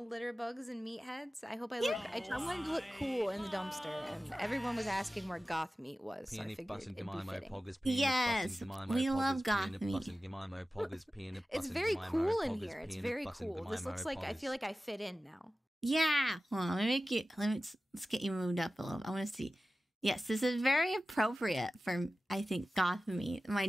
you litter bugs and meatheads? I hope I look. I, I wanted to look cool in the dumpster, and everyone was asking where goth meat was. So I Peanut figured button it'd be Poggers Yes, button we love goth meat. Poggers It's very cool in Poggers, here. It's very cool. This looks like I feel like I fit in now. Yeah. Hold on, let me make you let me let's get you moved up a little. I want to see. Yes, this is very appropriate for I think goth meat. My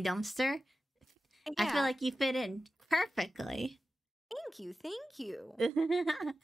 dumpster. I feel like you fit in perfectly. Thank you, thank you.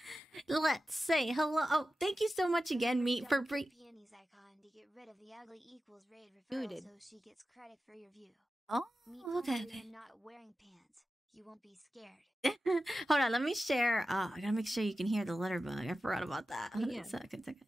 Let's say hello. Oh, thank you so much again, meat, for bring. Peony's icon to get rid of the ugly equals raid referral so she gets credit for your view. Oh, Meet okay, okay. not wearing pants. You won't be scared. Hold on, let me share. Uh, I gotta make sure you can hear the litter bug. I forgot about that. Hold on Yeah. a second, second.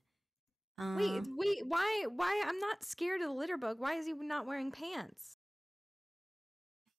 Uh, Wait, wait. Why? Why? I'm not scared of the litter bug. Why is he not wearing pants?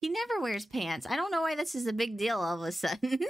He never wears pants. I don't know why this is a big deal all of a sudden.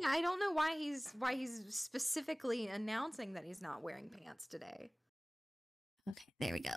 Yeah, I don't know why he's why he's specifically announcing that he's not wearing pants today. okay, there we go.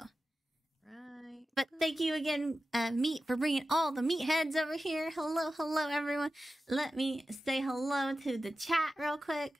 Right. But thank you again, uh, Meat, for bringing all the meatheads over here. Hello, hello, everyone. Let me say hello to the chat real quick.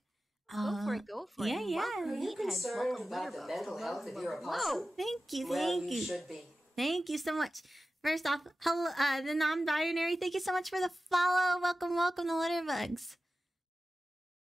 Go for Uh, it. Go for yeah, it. yeah. Welcome, Are you meatheads. concerned Welcome, about the litterbugs. mental Hello, health of your hello. apostle? Thank you, well, thank you you. should be. Thank you so much. First off, hello, uh, the non-binary. Thank you so much for the follow. Welcome, welcome to Litterbugs.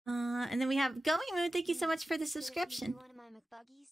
Uh, and then we have Going Moon. Thank you so much for the subscription. One of my McBuggies.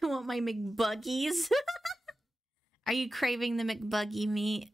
You want my McBuggies? Are you craving the McBuggy meat?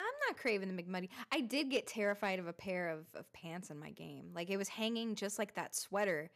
I'm not craving the McMuddy. I did get terrified of a pair of, of pants in my game. Like it was hanging just like that sweater.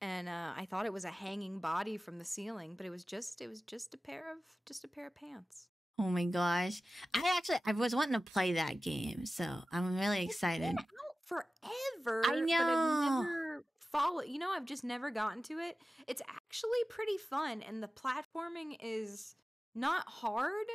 And uh, I thought it was a hanging body from the ceiling, but it was just it was just a pair of just a pair of pants. Oh my gosh! I actually I was wanting to play that game, so I'm really It's excited. been out forever. I But I've know. never follow. You know, I've just never gotten to it. It's actually pretty fun, and the platforming is not hard,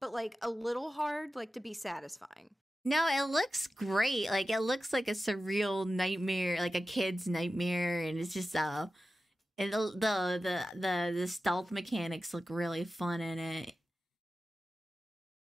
but like a little hard, like to be satisfying. No, it looks great. Like it looks like a surreal nightmare, like a kid's nightmare, and it's just uh, it, the the the the stealth mechanics look really fun in it.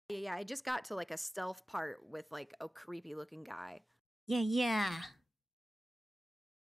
Yeah, yeah. I just got to like a stealth part with like a creepy looking guy. Yeah, yeah.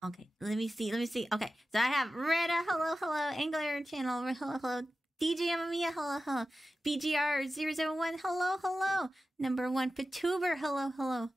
Okay, let me see. Let me see. Okay, so I have Retta. Hello, hello. Angler channel. Hello, hello. DJ Amamiya. Hello, hello. BGR001. Hello, hello. Number one Patuber. Hello, hello.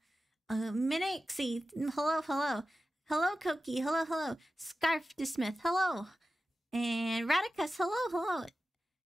Uh, Minixie. Hello, hello. Hello, Koki. Hello, hello. Scarf to Smith. Hello. And Radicus. Hello, hello.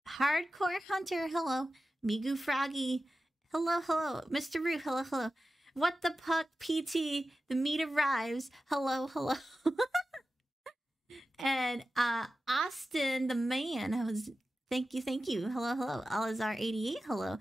Hardcore Hunter. Hello. Migu Froggy. Hello, hello. Mr. Roo. Hello, hello. What the puck, PT? The meat arrives. Hello, hello. and uh Austin, the man. I was thank you, thank you. Hello, hello. Alizar88, hello.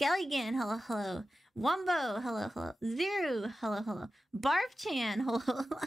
Skelligan, hello, hello. Wumbo, hello, hello. Zero, hello, hello. Barf Chan, hello, hello. Oh,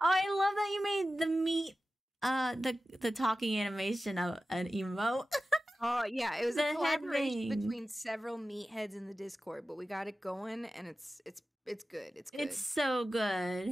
I love that you made the meat uh the the talking animation of an emote. Oh yeah, it was The a collaboration between several meatheads in the Discord, but we got it going, and it's it's it's good. It's good. It's so good.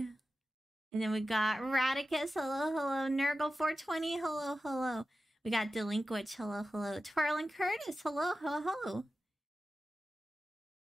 And then we got Radicus, hello, hello. Nurgle420, hello, hello. We got Delinquitch, hello, hello. Twirling Curtis, hello, hello, hello.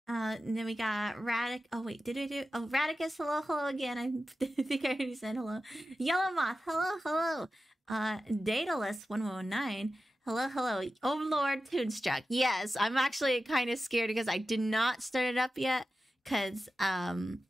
Uh, and then we got Radic. Oh wait, did we do? Oh, Radicus, hello, hello again. I think I already said hello. Yellow Moth, hello, hello. Uh, Daedalus one one nine. Hello, hello. Oh Lord, Toonstruck. Yes, I'm actually kind of scared because I did not start it up yet. Cause um,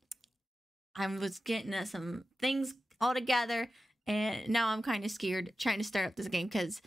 I was getting some things all together, and now I'm kind of scared trying to start up this game because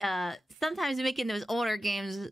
uh, sometimes making those older games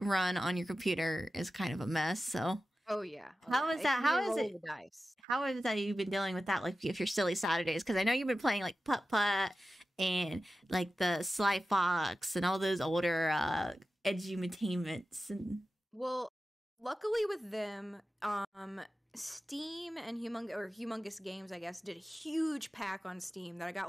run on your computer is kind of a mess. So oh yeah. Oh, How yeah. is that- how a it- Dice. how is that you've been dealing with that? Like if you're silly Saturdays, because I know you've been playing like Putt Putt and like the Sly Fox and all those older uh edutainments and Well, luckily with them, um, Steam and Humong or Humongous Games, I guess, did a huge pack on Steam that I got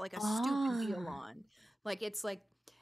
like a stupid deal Ah. on. Like it's like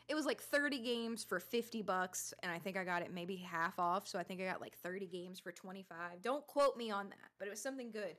it was like 30 games for 50 bucks and I think I got it maybe half off, so I think I got like 30 games for 25. Don't quote me on that, but it was something good.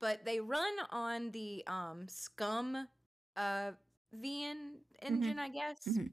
But they run on the um Scum uh VN engine, I guess. Mhm.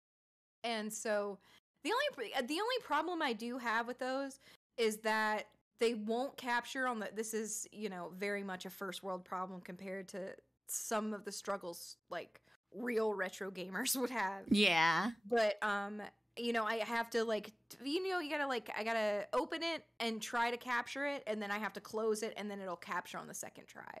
And so the only the only problem I do have with those is that they won't capture on the this is, you know, very much a first world problem compared to some of the struggles like real retro gamers would have. Yeah. But um you know, I have to like you know, you gotta like I gotta open it and try to capture it, and then I have to close it, and then it'll capture on the second try.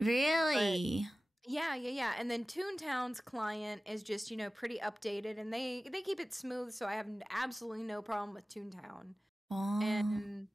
Really? Yeah, yeah, yeah. And then Toontown's client is just, you know, pretty updated and they they keep it smooth, so I have absolutely no problem with Toontown. Oh. And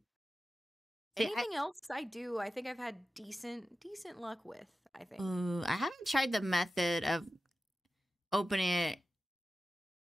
See, I- anything else I do, I think I've had decent decent luck with, I think. Ooh, I haven't tried the method of opening it.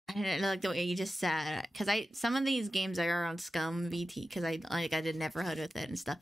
I don't know, like the way you just said, because I some of these games are on ScummVM because I like I did Neverhood with it and stuff.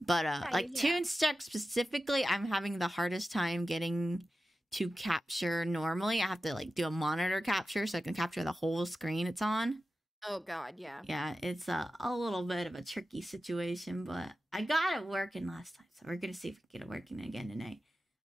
But uh, like yeah. Toonstruck specifically, I'm having the hardest time getting to capture normally. I have to like do a monitor capture so I can capture the whole screen it's on. Oh god, yeah. Yeah, it's a, a little bit of a tricky situation, but I got it working last time, so we're gonna see if we can get it working again tonight.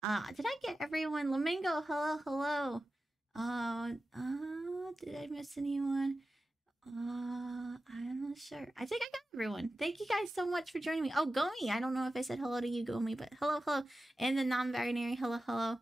Uh, did I get everyone? Lamingo, hello, hello. Uh, uh, did I miss anyone? Uh, I'm not sure. I think I got everyone. Thank you guys so much for joining me. Oh, Gomi, I don't know if I said hello to you, Gomi, but hello, hello. And the non-binary, hello, hello.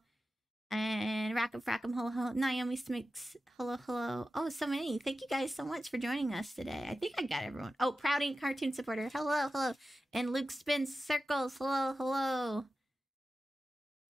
And Rackham Frackham, hello, hello. Naomi Smix, hello, hello. Oh, so many. Thank you guys so much for joining us today. I think I got everyone. Oh, Proud Ink Cartoon Supporter, hello, hello. And Luke Spins Circles, hello, hello.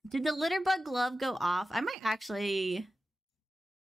Did the litter Litterbug glove go off? I might actually.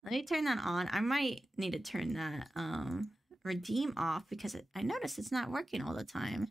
Let me turn that on. I might need to turn that um redeem off because it, I notice it's not working all the time.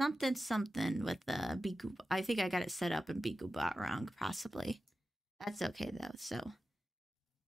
Something something with the Biku. I think I got it set up in Biku bot wrong, possibly. That's okay though. So,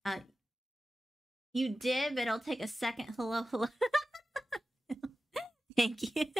uh, you did, but it'll take a second. Hello, hello. Thank you.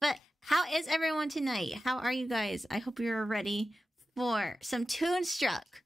but how is everyone tonight? How are you guys? I hope you're ready for some Toonstruck.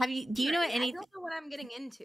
Have you? Do you know Right, any? I don't know what I'm getting into.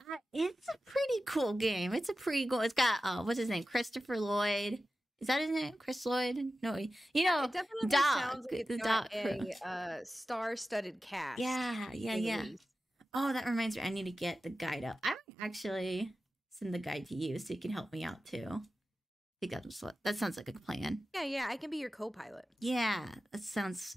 Uh, it's a pretty cool game. It's a pretty cool. It's got uh, what's his name? Christopher Lloyd. Is that his name? Chris Lloyd? No, you know. it definitely dog, sounds like the dog a uh, star-studded cast. Yeah, yeah, yeah. least. Oh, that reminds me. I need to get the guide up. I might actually send the guide to you so you can help me out too. I think that's what that sounds like a plan. Yeah, yeah, I can be your co-pilot. Yeah, that sounds.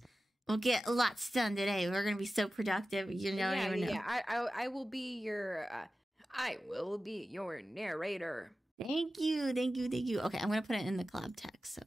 We'll get lots done today. We're gonna be so productive. You know, yeah, yeah, know. I, I, I will be your, uh, I will be your narrator. Thank you, thank you, thank you. Okay, I'm gonna put it in the club text. So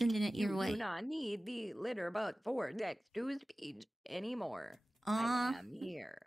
sending it your way. you do not need the litter bug for next to speech anymore. Aw. I am here.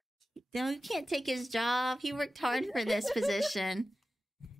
No, you can't take his job. He worked hard for this position.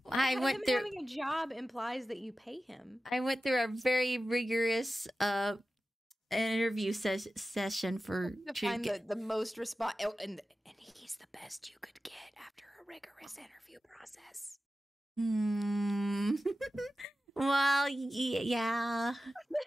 I Him went through. having a job implies that you pay him. I went through a very rigorous uh interview ses- session for To find the, the most response, oh, and and he's the best you could get after a rigorous interview process. Hmm. well, yeah.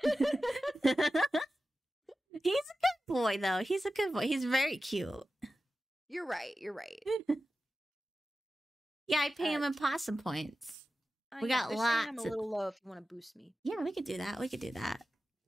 He's a good boy, though. He's a good boy. He's very cute. You're right. You're right. Yeah, I pay Uh, him in possum points. I We know, got they're I'm lots a little low if you want to boost me. Yeah, we could do that. We could do that.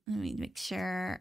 Let me make sure.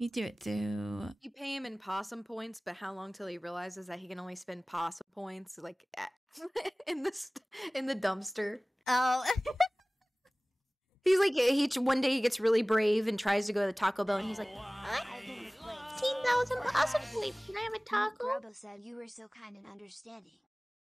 You do it too. You pay him in possum points, but how long till he realizes that he can only spend possum points like at, in the st- in the dumpster? Oh, He's like he one day he gets really brave and tries to go to the Taco Bell and he's like, I've been replaced. fifteen thousand possum. Can I have a taco? Grubbo said you were so kind and understanding.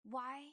Why?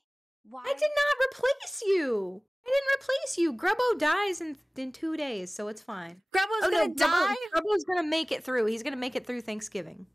Why? I did not replace you. I didn't replace you. Grubbo dies in in two days, so it's fine. Grubbo's oh gonna no, die. Grubbo, Grubbo's gonna make it through. He's gonna make it through Thanksgiving.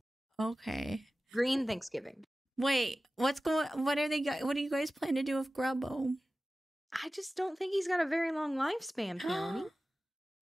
Okay. Green Thanksgiving. Wait, what's going? What are they? What do you guys plan to do with Grubbo? I just don't think he's got a very long lifespan, Peony.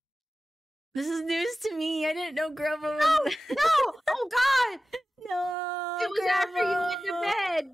this is news to me. I didn't know Grubbo. no, Was... no! Oh God! no. It was after you went to bed.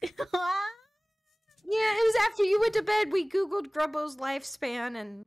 bed. Yeah, it was after you went to bed. We googled Grubbo's lifespan, and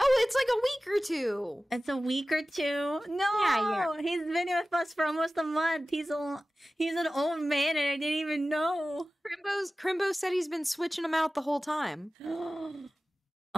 oh, it's like a week or two. it's a week or two. No, yeah. he's been with us for almost a month. He's a he's an old man, and I didn't even know. Crimbo's Crimbo said he's been switching them out the whole time.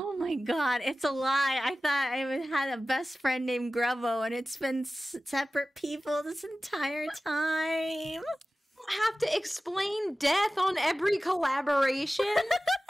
Oh my god, it's a lie. I thought I would- had a best friend named Grubbo, and it's been s- separate people this entire time. have to explain death on every collaboration.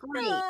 Great.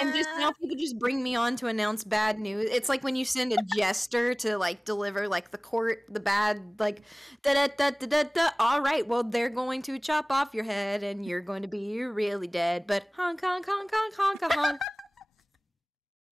And just now people just bring me on to announce bad news. It's like when you send a jester to like deliver like the court the bad like da da da da da da. All right, well they're going to chop off your head and you're going to be really dead. But honk honk honk honk honk honk.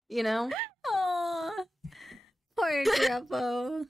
you know. Oh, poor Grubbo.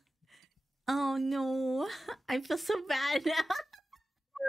oh no, I feel so bad now.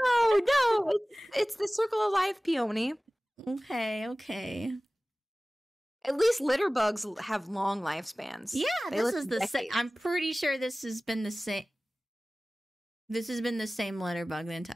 No, no, it's, it's the circle of life, peony. Okay, okay. At least litter bugs have long lifespans. Yeah, They this is the same. I'm pretty sure this has been the same. This has been the same litter bug the entire.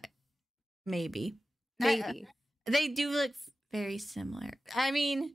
Maybe. I- uh, maybe. they do look very similar. I mean,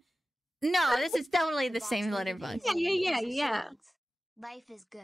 no, this is definitely the same litter bug. Yeah, yeah, yeah, yeah. Life is good.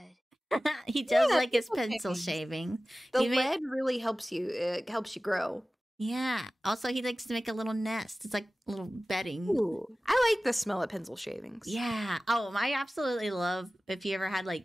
he does Yeah, like his pencil pencil shaving. The He ma- lead really helps you. It helps you grow. Yeah. Also, he likes to make a little nest. It's like little bedding. Ooh, I like the smell of pencil shavings. Yeah. Oh, I absolutely love if you ever had like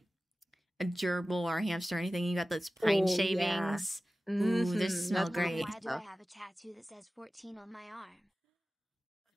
a gerbil or a hamster or anything. You got those pine Oh, yeah. shavings. Ooh, this Mhm, smell that's great. Why do I have a tattoo that says 14 on my arm?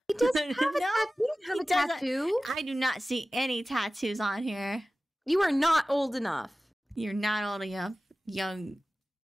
He doesn't have a No, tattoo. Have a tattoo. I do not see any tattoos on here. You are not old enough. You're not old enough, young,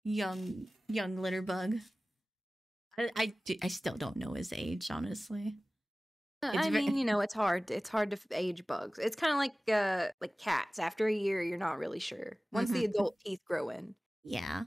young, young litter bug. I, I, do- I still don't know his age, honestly. It's I ve- mean, you know, it's hard. It's hard to age bugs. It's kind of like uh like cats. After a year, you're not really sure. Once the Mhm. adult teeth grow in. Yeah.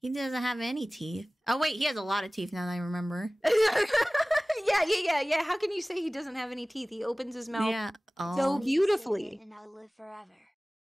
He doesn't have any teeth. Oh, wait, he has a lot of teeth now that I remember. yeah, yeah, yeah, yeah. How can you say he doesn't have any teeth? He opens his mouth. Yeah. Oh. So beautifully. And I'll live forever.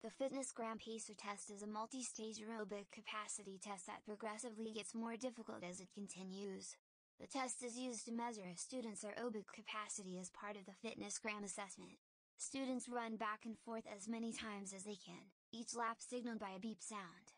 The Fitness Gram Pacer test is a multi-stage aerobic capacity test that progressively gets more difficult as it continues. The test is used to measure a student's aerobic capacity as part of the Fitness Gram assessment. Students run back and forth as many times as they can, each lap signaled by a beep sound.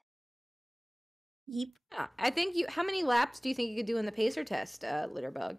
Yeep. Yeah, I think you. How many laps do you think you could do in the pacer test, uh, Litterbug?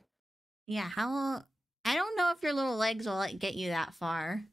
Yeah, how. I don't know if your little legs will like, get you that far.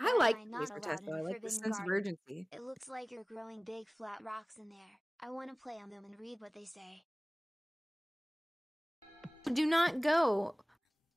I like am I pacer allowed test. in Though. I like the Forbidden sense of urgency. It looks like you're growing big flat rocks in there. I want to play on them and read what they say. Do not go.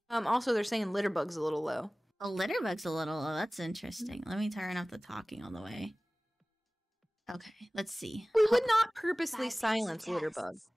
Um. Also, they're saying Litterbug's a little low. A litter bug's a little. Oh, that's interesting. Let me turn off the talking all the way. Okay, let's see. We would not purposely Five silence Litterbug. tests.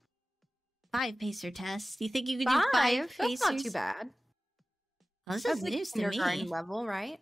Five pacer tests. Do you think you could do Five. five That's pacers? not too bad. Oh, this That's is like news to kindergarten me. level, right?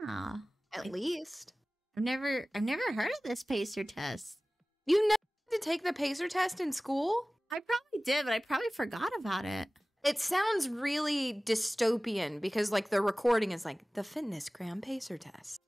Yeah, At Like- least. I've never, I've never heard of this pacer test. You never had to take the pacer test in school? I probably did, but I probably forgot about it. It sounds really dystopian because like the recording is like the fitness gram pacer test.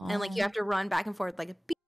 And like you Oh. have to run back and forth like a beep,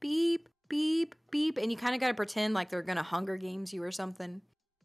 beep, beep, beep, and you kind of got to pretend like they're gonna Hunger Games you or something.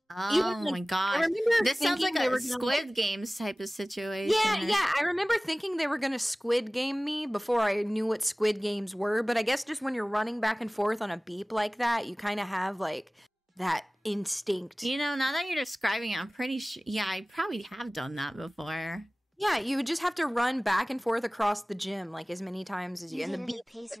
Oh even, like, my god, this sounds like they a were gonna, Squid Games type of situation. Yeah, yeah. I remember thinking they were gonna Squid Game me before I knew what Squid Games were. But I guess just when you're running back and forth on a beep like that, you kind of have like that instinct. You know, now that you're describing it, I'm pretty sure. Yeah, I probably have done that before. Yeah, you would just have to run back and forth across the gym like as many times as you. You And the didn't beep. have pacer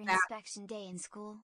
inspection day in school.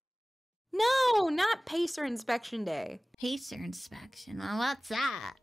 No, not pacer inspection day. Pacer inspection. Well, what's that?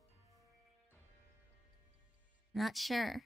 Not sure.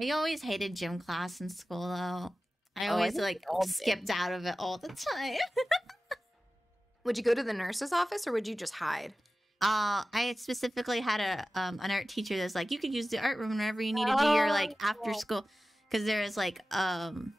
I always hated gym class in school, though. I Oh, I always like skipped out of it all the time. Would you go to the nurse's office or would you just hide? Uh, I specifically had a um an art teacher that's like, you could use the art room whenever you need to do your like after Oh. school, because there is like um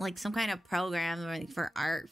like some kind of program like, for art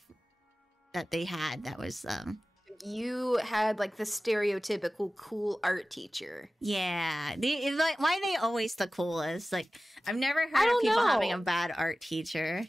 that they had that was um You had like the stereotypical cool art teacher. yeah the it's like why they always the coolest like I've never heard of people having a bad art teacher.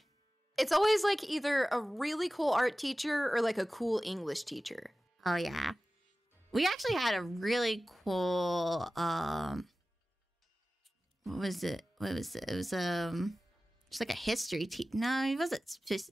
It's always like either a really cool art teacher or like a cool English teacher. Oh yeah. We actually had a really cool um what was it? What was it? It was um just like a history te- No, it wasn't just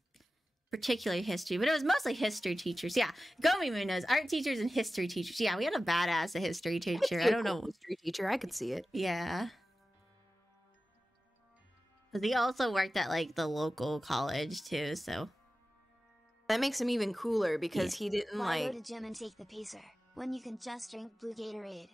particularly history, but it was mostly history teachers. Yeah, Gomi Moon knows art teachers and history teachers. Yeah, we had a badass a history teacher. I, I a don't cool know. history teacher. I could see it. Yeah. Because he also worked at like the local college too, so That makes him even cooler because he didn't Why like. go to gym and take the pacer when you can just drink blue Gatorade?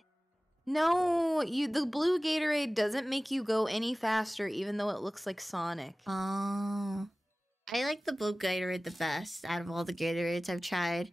No, you. The blue Gatorade doesn't make you go any faster, even though it looks like Sonic. Oh. I like the blue Gatorade the best out of all the Gatorades I've tried.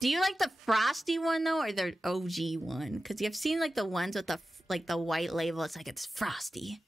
Do you like the frosty one though, or the OG one? Because you've seen like the ones with the like the white label. It's like it's frosty,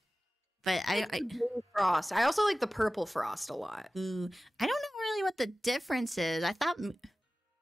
but I, I blue frost. I also like the purple frost a lot. ooh, I don't know really what the difference is. I thought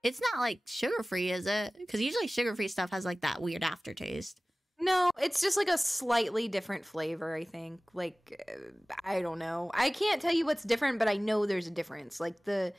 it's not like sugar free, is it? Because usually sugar free stuff has like that weird aftertaste. No, it's just like a slightly different flavor, I think. Like uh, I don't know. I can't tell you what's different, but I know there's a difference. Like the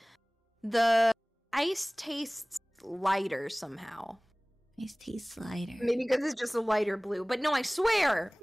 the ice tastes lighter somehow. Nice tastes lighter. Maybe because it's just a lighter blue. But no, I swear.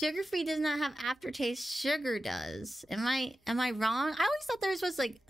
Sugar free does not have aftertaste. Sugar does. Am I am I wrong? I always thought theirs was like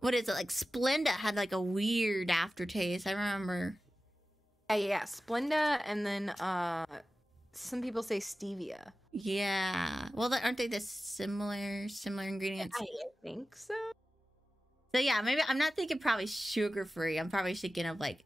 what is it like Splenda had like a weird aftertaste. I remember. Yeah, yeah, yeah. Splenda and then uh some people say stevia. Yeah. Well, aren't they the similar similar ingredients? I think so. So yeah, maybe I'm not thinking probably sugar free. I'm probably thinking of like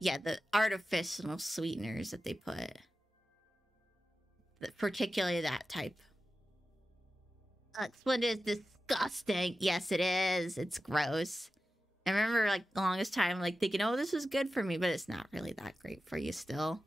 yeah, the artificial sweeteners that they put. Particularly that type. Uh, Splenda is disgusting. Yes, it is. It's gross. I remember like the longest time like thinking, oh, this is good for me, but it's not really that great for you still.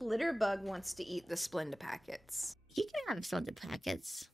Glitterbug wants to eat the Splenda packets. He can have Splenda packets.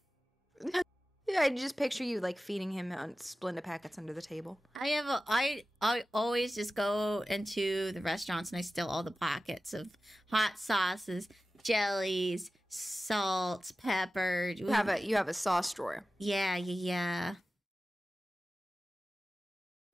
Yeah, I just picture you like feeding him on Splenda packets under the table. I have a I I always just go into the restaurants and I steal all the packets of hot sauces, jellies, salts, pepper. You have a you have a sauce drawer. yeah, yeah, yeah.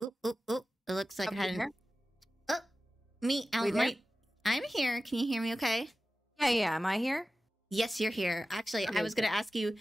Oop, oop, oop. It looks like Up I had an, oh me oh, out there? my I'm here. Can you hear me okay? Yeah, yeah. Am I here? Yes, you're here. Actually, Okay, I was gonna ask you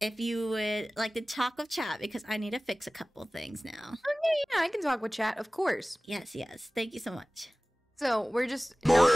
if you would like to talk with chat because I need to fix a couple things now. Oh, Yeah, yeah. I can talk with chat, of course. Yes, yes. Thank you so much. So we're just No,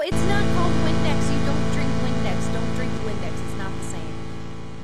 it's not called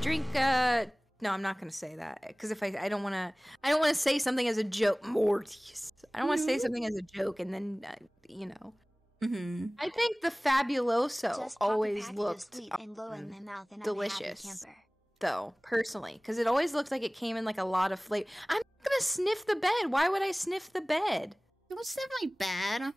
Drink. uh No, I'm not gonna say that because if I I don't want to I don't want to say something as a joke. Mortis. I don't want to say something as a joke and then uh, you know. Mm-hmm. I think the Fabuloso Just always packet looked and low in my mouth and delicious. I'm a happy camper. though personally because it always looked like it came in like a lot of flavor. I'm not gonna sniff the bed. Why would I sniff the bed? It was definitely bad.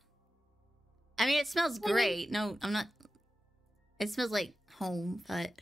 I mean, it smells I mean- great. No, I'm not. It smells like home, but I don't-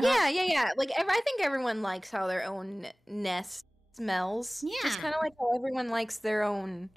Yeah, yeah, yeah. Like ev- I think everyone likes how their own nest smells. Just Yeah. kind of like how everyone likes their own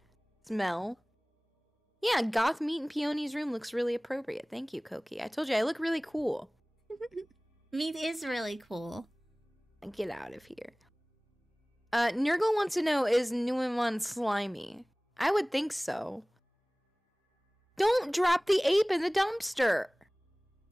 smell. Yeah, goth meat in Peony's room looks really appropriate. Thank you, Koki. I told you I look really cool. meat is really cool. Get out of here. Uh, Nurgle wants to know is Numemon slimy? I would think so. Don't drop the ape in the dumpster.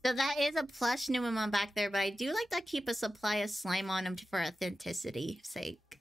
So that is a plush Numemon back there, but I do like to keep a supply of slime on him for authenticity sake.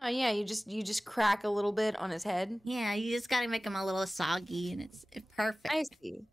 Oh yeah, you just you just crack a little bit on his head. Yeah, you just gotta make him a little soggy, and it's it's perfect. I see.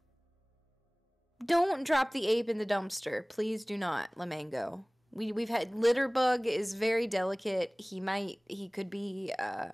Don't drop the ape in the dumpster. Please do not, Lamango. We we've had litterbug is very delicate. He might he could be uh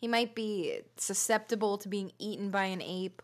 he might be susceptible to being eaten by an ape.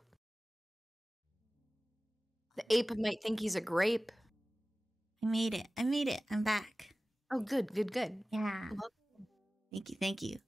The ape might think he's a grape. I made it. I made it. I'm back. Oh good, good, good. Yeah. Thank you. Thank you.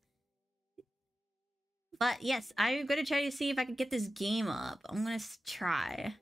But yes, I'm gonna try to see if I can get this game up. I'm gonna s- try.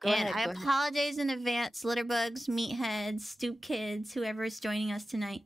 go and ahead, I go ahead. apologize in advance, litterbugs, meatheads, stoop kids, whoever is joining us tonight.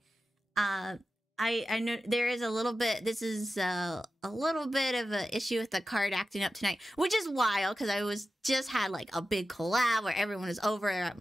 Uh, I I know there is a little bit. This is uh, a little bit of an issue with the card acting up tonight, which is wild because I was just had like a big collab where everyone was over at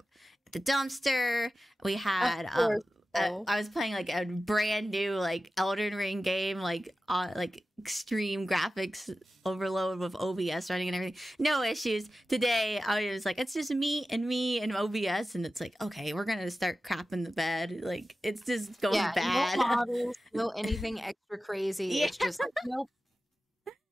the dumpster. We had uh, course. I, Oh. I was playing like a brand new like Elden Ring game, like uh, like extreme graphics overload with OBS running and everything. No issues. Today I was like, it's just me and me and OBS, and it's like, okay, we're gonna start crapping the bed. Like it's just going yeah, bad. no models, no anything extra crazy. It's just like, nope.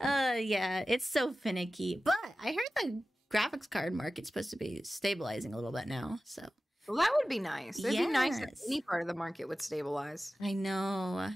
Uh, yeah, it's so finicky. But I heard the graphics card market's supposed to be stabilizing a little bit now. So Well, that would be nice. It'd be nice if any part of the market would stabilize. I know.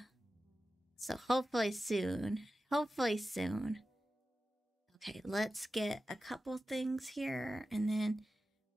So hopefully soon. Hopefully soon. Okay, let's get a couple things here and then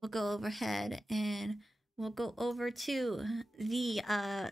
we'll go overhead and we'll go over to the uh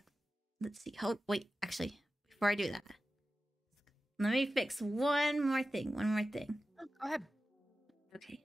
let's see. Hold wait, actually, before I do that. Let me fix one more thing. One more thing. Oh, go ahead. Okay.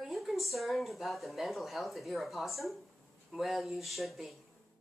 Are you concerned about the mental health of your opossum? Well, you should be.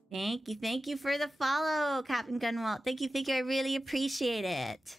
Thank you. Thank you for the follow, Captain Gunwalt. Thank you. Thank you. I really appreciate it.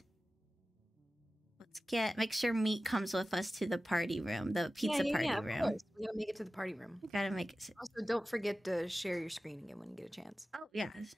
Let's get make sure meat comes with us to the party room, the pizza yeah, yeah, party yeah, of room. course. We gotta make it to the party room. Gotta make it. Also, don't forget to share your screen again when you get a chance. Oh yes.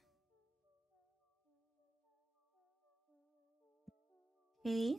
Okay.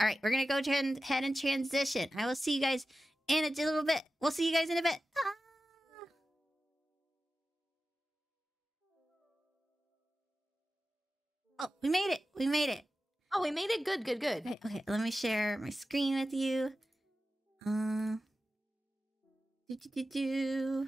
All right, we're gonna go ahead and transition. I will see you guys in a little bit. We'll see you guys in a bit. Ah! Oh, we made it. We made it. Oh, we made it. Good, good, good. Okay, okay, let me share my screen with you. Uh, do do do do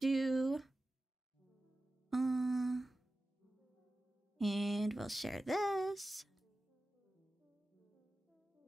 do. Uh, and we'll share this.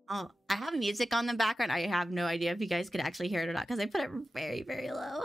Oh, I have music on the background. I have no idea if you guys could actually hear it or not because I put it very, very low.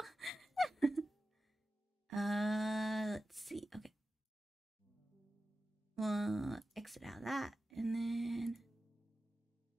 uh, let's see. Okay. We'll exit out that and then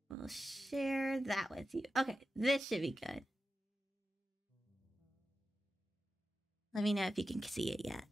we'll share that with you. Okay, this should be good. Let me know if you can see it yet.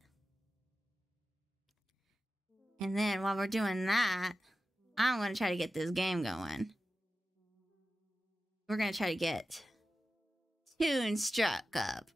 And then while we're doing that, I'm going to try to get this game going. We're to try to get Toonstruck up.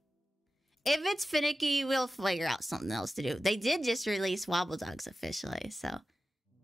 If it's finicky, we'll figure out something else to do. They did just release Wobbledogs officially, so.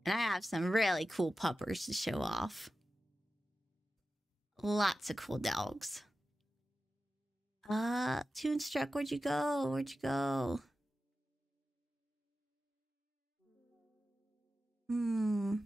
And I have some really cool puppers to show off. Lots of cool dogs. Uh, Toonstruck, where'd you go? Where'd you go? Hmm.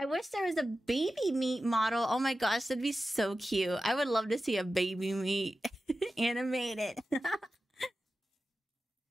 I wish there was a baby meat model. Oh my gosh, that'd be so cute. I would love to see a baby meat animated.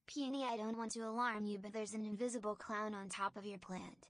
Peony, I don't want to alarm you, but there's an invisible clown on top of your plant.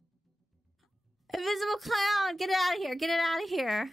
Invisible clown, get it out of here. Get it out of here.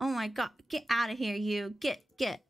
Oh my god, get out of here, you. Get, get.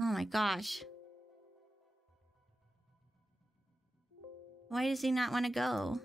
Oh my gosh. Why does he not want to go?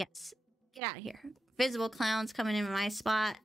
Yes, get out of here. Visible clown's coming in my spot.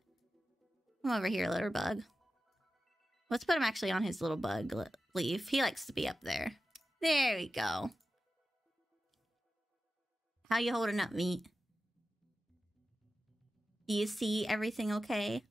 Come over here, litter bug. Let's put him actually on his little bug leaf. He likes to be up there. There we go. How you holding up, meat? Do you see everything okay?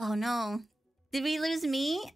Oh no. Did we lose meat?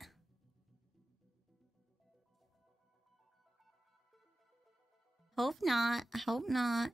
Hope not. I hope not.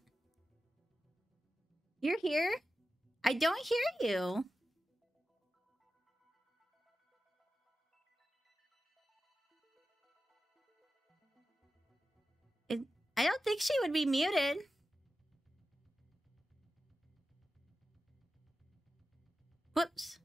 You're here? I don't hear you. It, I don't think she would be muted. Whoops.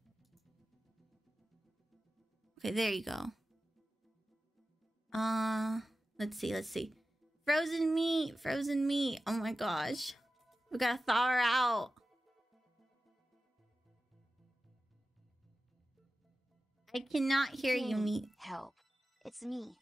Okay, there you go. Uh, let's see, let's see. Frozen meat, frozen meat. Oh my gosh. We gotta thaw her out. I cannot hear you, meat. Help. It's meat.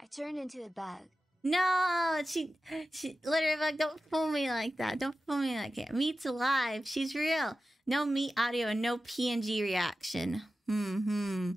I turned into a bug. No, she, she, Litterbug, don't fool me like that. Don't fool me like that. Meat's alive. She's real. No meat audio and no PNG reaction. Hmm, hmm.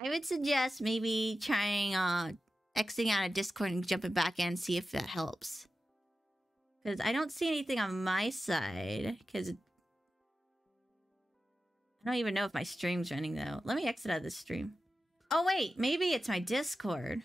I would suggest maybe trying, uh, exiting out of Discord and jumping back in, see if that helps. Because I don't see anything on my side. Because I don't even know if my stream's running though. Let me exit out of the stream. Oh wait, maybe it's my Discord.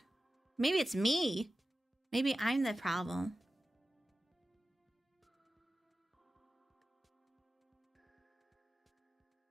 Maybe it's me. Maybe I'm the problem.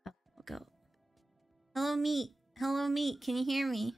Oh, go. Hello, meat. Hello, meat. Can you hear me?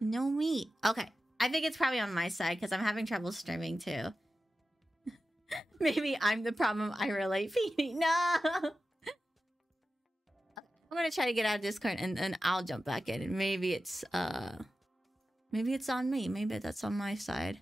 No meat. Okay. I think it's probably on my side because I'm having trouble streaming too. Maybe I'm the problem I relate feeding. No. I'm gonna try to get out of Discord and then I'll jump back in. Maybe it's uh maybe it's on me. Maybe that's on my side.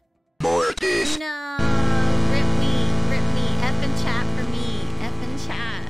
No, rip me, rip me. F in chat for me. F in chat.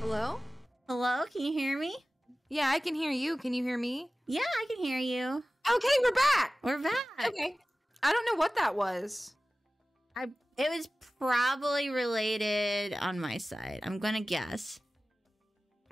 Hello? Hello, can you hear me? Yeah, I can hear you. Can you hear me? Yeah, I can hear you. Okay, we're back. We're back. Okay. I don't know what that was. I it was probably related on my side. I'm gonna guess.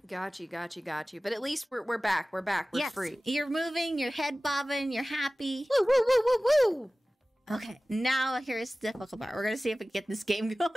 Got you, got you, got you. But at least we're we're back. We're back. We're yes, free. you're moving, you're head bobbing, you're happy. Woo woo woo woo woo. Okay, now here's the difficult part. We're gonna see if we can get this game going.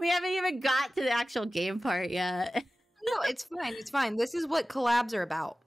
we haven't even got to the actual game part yet. No, it's fine. It's fine. This is what collabs are about.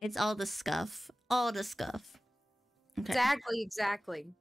It's all the scuff. All the scuff. Okay. Exactly, exactly.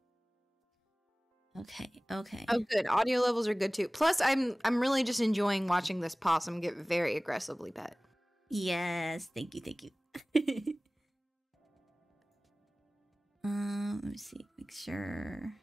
Okay. Okay. Oh, good. Audio levels are good too. Plus, I'm I'm really just enjoying watching this possum get very aggressively pet. Yes. Thank you. Thank you. um. Let me see. Make sure.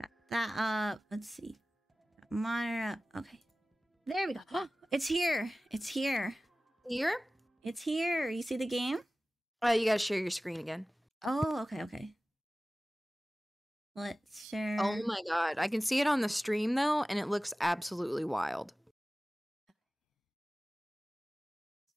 Got that up. Let's see. Got Monitor up. Okay. There we go. it's here. It's here. Here? It's here. You see the game? Oh, you gotta share your screen again. Oh, okay, okay. Let's share. Oh my god, I can see it on the stream though, and it looks absolutely wild.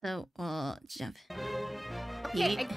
So we'll jump. Okay, I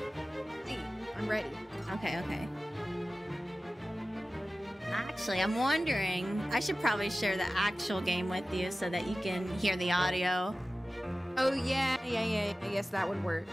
see. I'm ready. Okay, okay. Actually, I'm wondering. I should probably share the actual game with you so that you can hear the audio. Oh yeah, yeah, yeah. I guess that would work.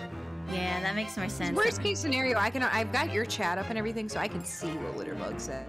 Yeah, that makes more sense. Worst case scenario, I can. I've got your chat up and everything, so I can see what Litterbug says.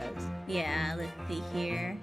Yeah, let's see here.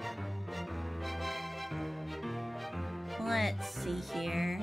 Let's see here.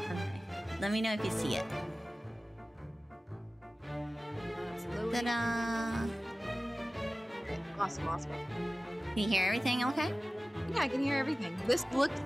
Okay. Let me know if you see it. Ta-da! Awesome, awesome. Can you hear everything okay? Yeah, I can hear everything. This looks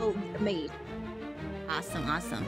oh, amazing. Awesome, awesome.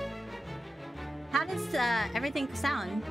How does uh, everything sound?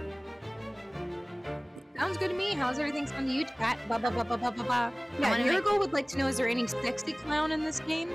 Sounds good to me. How's everything sound to you, chat? Ba ba ba ba ba ba ba. Yeah, wanna make- would like to know: Is there any sexy clown in this game?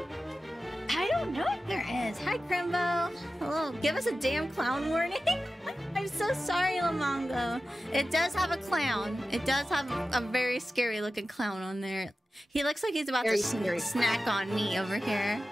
I don't know if there is. Hi, Crimbo. Hello. Give us a damn clown warning. I'm so sorry, Lamongo. It does have a clown. It does have a very scary looking clown on there. He looks like he's about Very to sn- snack on me over here.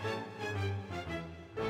Okay,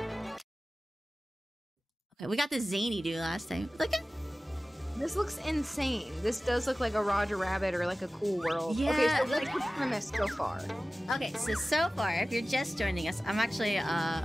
we got the zany dude last time. Look at This looks insane. This does look like a Roger Rabbit or like a Cool World. Yeah. okay, so like- the premise so far? Okay, so so far, if you're just joining us, I'm actually uh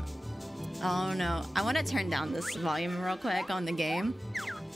oh no. I want to turn down this volume real quick on the game.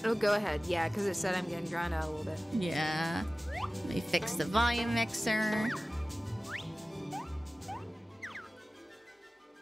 Oh, go ahead. Yeah, because it said I'm getting drowned out a little bit. Yeah. Let me fix the volume mixer.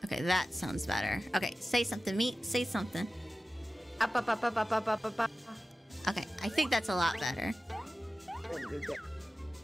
Okay, that sounds better. Okay, say something, meat. Say something. Up, up, up, up, up, up, up, up, up. Okay, I think that's a lot better.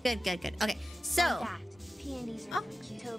Good, good, good. Okay, so fact, peonies are Oh.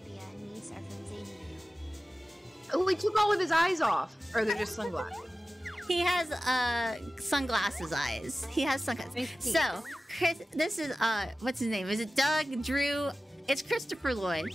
Oh, we took all of his eyes off. Or they're just sunglasses. he has uh sunglasses eyes. He has sunglasses. So, Chris, this is uh, what's his name? Is it Doug Drew? It's Christopher Lloyd.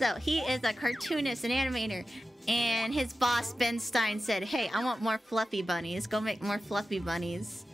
So he is a cartoonist and animator, and his boss Ben Stein said, "Hey, I want more fluffy bunnies. Go make more fluffy bunnies."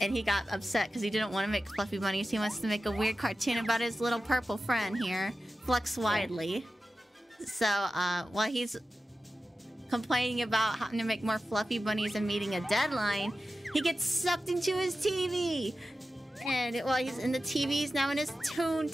And he got upset because he didn't want to make fluffy bunnies. He wants to make a weird cartoon about his little purple friend here, Flux Wildly. So uh, while he's complaining about having to make more fluffy bunnies and meeting a deadline, he gets sucked into his TV. And while he's in the TV, he's now in his Toon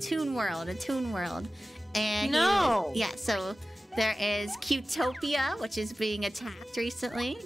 Toon World, a Toon World. And he- No. yeah, so There is Cutopia, which is being attacked recently.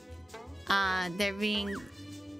Uh, they're being,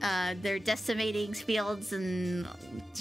uh, they're decimating fields and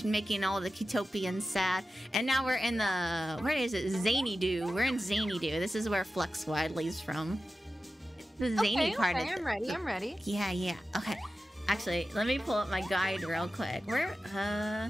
making all the Cutopians sad. And now we're in the, where is it? Zanydu. We're in Zanydu. This is where Flux Wildly's from. The zany okay, part okay, I'm ready. I'm ready. Yeah, yeah. Okay. Actually, let me pull up my guide real quick. Where? Uh,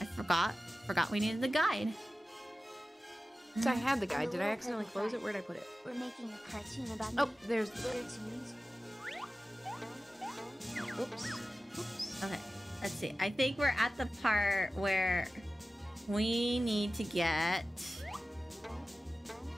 I forgot. Forgot we needed the guide. So I had the guide. Did I accidentally close it? Where'd I put it? We're making a cartoon about Oh, there's. litter. Oops. Okay. Let's see. I think we're at the part where we need to get.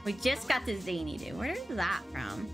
We just got the Zany dude. Where's that from?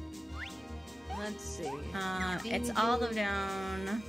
Let's see. Uh, it's all the way down.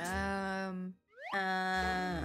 Um. Uh.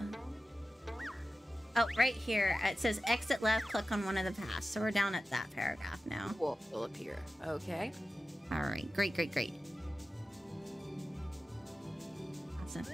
Oh, right here. It says exit left, click on one of the paths. So we're down at that paragraph now. We'll appear. Okay. All right, great, great, great. Awesome.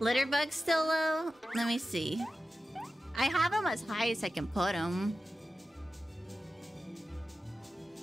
Litterbug still low? Let me see. I have them as high as I can put them.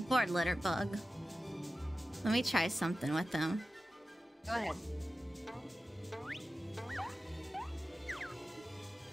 Poor Litterbug. Let me try something with them. Go ahead.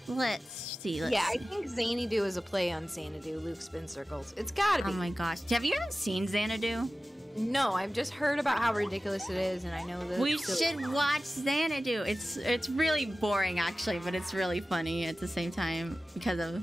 Let's see. Let's yeah, I see. think Zanydu is a play on Xanadu, Luke Spin Circles. It's gotta oh be. Oh my gosh. Have you ever seen Xanadu? No, I've just heard about how ridiculous it is, and I know that. We it's still- should watch Xanadu. It's it's really boring actually, but it's really funny at the same time because of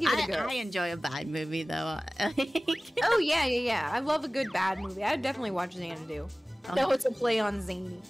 Give it a I, go. I enjoy a bad movie though. Oh yeah, yeah, yeah. I love a good bad movie. I'd definitely watch Xanadu. No, it's a play on Zany.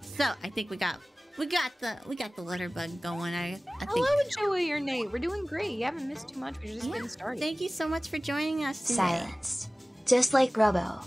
so I think we got we got the we got the Litterbug going. I I think. Hello, Joey or Nate. We're doing great. You haven't missed too much. We're just Yeah, getting started. Thank you so much for joining us. Today. Silenced. Just like Robo.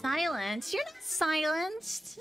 Silence. You're not silenced.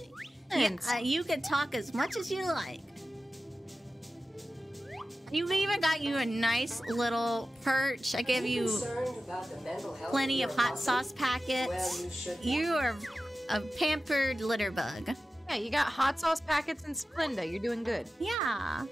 Yeah, uh, you can talk as much as you like. You even got you a nice little perch. I gave you concerned about the mental health plenty of hot possum? sauce packets. Well, you You are a pampered litter bug. Yeah, you got hot sauce packets and Splenda. You're doing good. Yeah.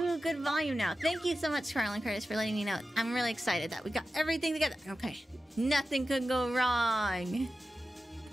Ooh, good volume now. Thank you so much, Carlin Curtis, for letting me know. I'm really excited that we got everything together. Okay. Nothing could go wrong.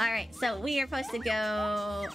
All right, so we are supposed to go.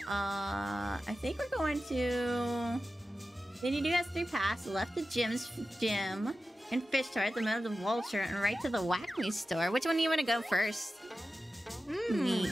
Uh, I think we're going to. Zanydu has three paths. Left to Jim's gym and fish at the middle of the vulture, and right to the Whack Me store. Which one do you want to go first? Hmm. Me.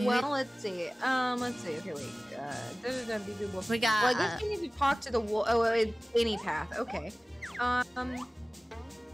Well, let's see. Um, let's see. Okay, wait. Uh, da, da, da, be good. We got. Well, I guess we need to talk to the wolf. Oh, it's any path. Okay. Um,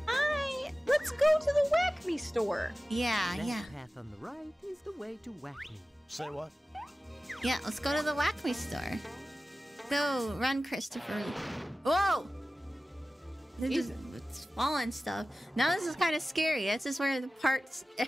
I let's go to the Whack Me store. yeah, That yeah. path on the right is the way to Whack Me. Say what? Yeah, let's go to the Whack Me store. Go, run, Christopher. Whoa! They're just it's falling stuff. Now this is kind of scary. This is where the parts.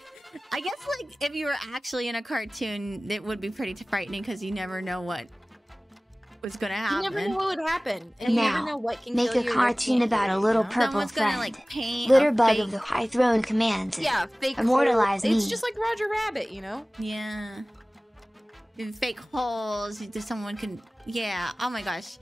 I guess, like, if you were actually in a cartoon, it would be pretty frightening because you never know what was gonna You happen. never know what would happen, and you never know what can Make kill a you or what cartoon about a little you know? purple Someone's gonna friend. like paint a Litterbug fake- of the High Throne commands. Yeah, fake Immortalize hole. It's just like Roger Rabbit, you know. Yeah. In fake holes, you- someone can. Yeah. Oh my gosh.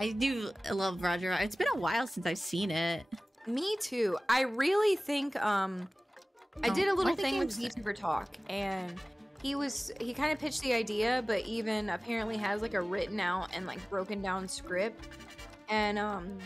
I do love Roger. It's been a while since I've seen it. Me too. I really think um I Oh, did a little thing with VTuber Talk and he was he kind of pitched the idea, but even apparently has like a written out and like broken down script. And um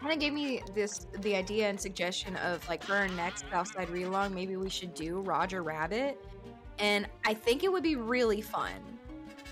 kind of gave me this the idea and suggestion of like for our next Southside Relong, maybe we should do Roger Rabbit. And I think it would be really fun.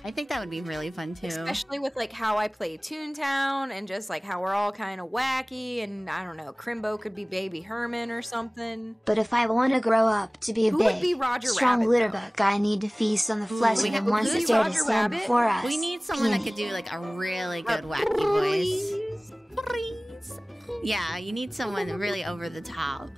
I think that would be really fun too. Especially with like how I play Toontown and just like how we're all kind of wacky and I don't know, Crimbo could be Baby Herman or something. But if I want to grow up to be a Who would big, be Roger strong Rabbit, though? litterbug, I need to feast on the flesh we of have- the ones that dare to stand Rabbit? before us. we need someone that could do like a really good wacky Please. voice. Please. Yeah, you need someone really over the top.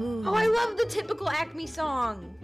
Oh, I love the typical Acme song.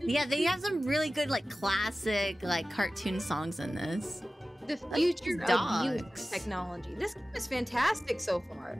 Yeah, they have some really good like classic like cartoon songs in this. The future of youth dogs. technology. This game is fantastic so far.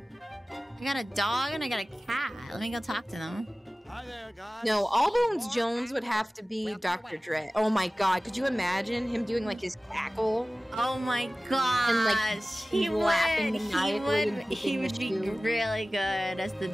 I got a dog and I got a cat. Let me go talk to them. Hi there, guys. No, All Bones Jones would have to be Dr. Dre. Oh my god, could you imagine him doing like his cackle? Oh my gosh, he would. He would. He would be really good as the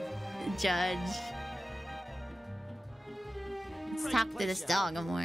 judge. Let's talk to this dog have. more.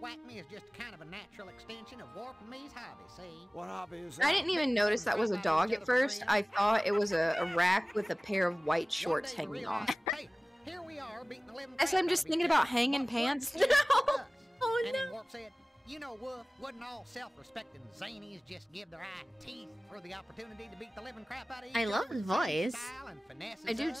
Whack me is just kind of a natural extension of Warp and me's hobby, see? What hobby is I didn't even notice that was a dog at first. I thought it was a, a rack with a pair of white shorts hanging off. realize, hey, here we are beating the living Guess crap I'm just thinking about hanging pants oh, Warp now. Oh no. said, you know, Wolf, wouldn't all self-respecting zanies just give their eye teeth for the opportunity to beat the living crap out of each I love with his the voice. style and finesses I do us?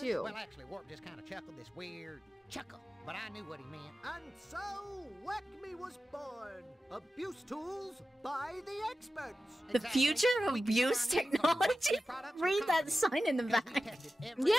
too. Well, actually, Warp just kind of chuckled this weird chuckle, but I knew what he meant. And so, Whackme was born. Abuse tools by the experts. The Exactly. future of abuse designed it from technology? Read that sign in the back. Yeah, yeah,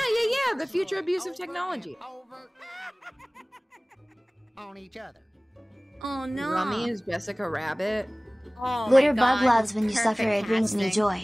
yeah, the future abuse of over technology. on each other. Oh no. Rummy is Jessica Rabbit. Oh my Litterbug God, loves when you suffer, it brings me joy.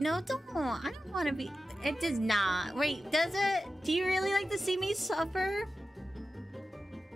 No, don't. I don't want to be. It does not. Wait, does it? Do you really like to see me suffer?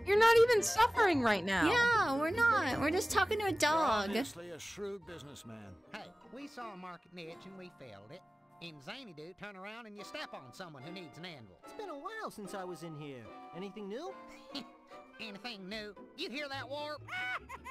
You're not even suffering right now. Yeah, we're not. We're just talking to a You're dog. obviously a shrewd businessman. Hey, we saw a market niche and we filled it. In Zanydu, turn around and you step on someone who needs an anvil. It's been a while since I was in here. Anything new? Anything new? You hear that, Warp?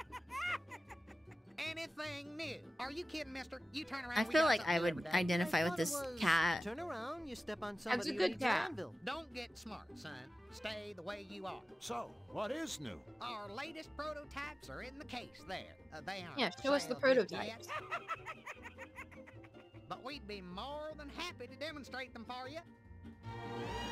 Anything new? Are you kidding, mister? You turn around. I feel like I would identify I with this was cat. Turn around, you step on That's somebody a who good needs an cat. anvil. Don't get smart, son. Stay the way you are. So, what is new? Our latest prototypes are in the case there. Uh, they aren't Yeah, show us the sale just prototypes. but we'd be more than happy to demonstrate them for you.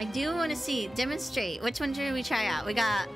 I do want to see. Demonstrate. Which one should we try out? We got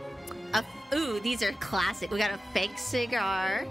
a. Ooh, these are classic. We got a fake cigar,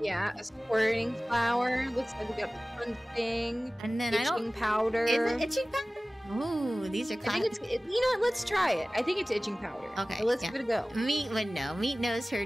Yeah, a squirting flower. Looks like we got the fun thing. and then I itching don't. powder. Is it itching powder? Ooh, these are I think it's. It, you know what? Let's try it. I think it's itching powder. Okay, So let's yeah. give it a go. Meat would know. Meat knows her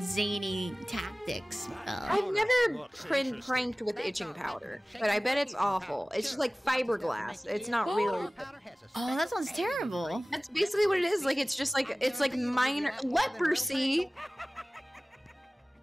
zany tactics. Uh, I've never Looks prin- interesting. pranked with itching powder, but I bet it's awful. It's just Sure. like fiberglass. It's not Oh, really. powder has a Oh, that sounds terrible. That's basically what it is. Like it's just like it's like minor leprosy.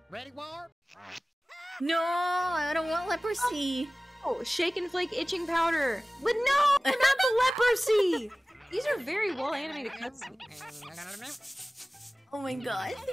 Ready, Warp? No, I don't want leprosy. Oh, shake and flake itching powder. But no, not the leprosy. These are very well animated cutscenes. Oh my god.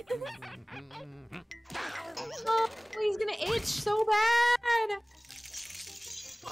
Oh, he's gonna itch so bad.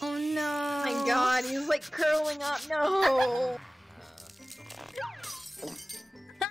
Oh no. Oh my god, he's like curling up. No.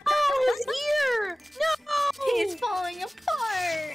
oh, his ear. No. He's falling apart.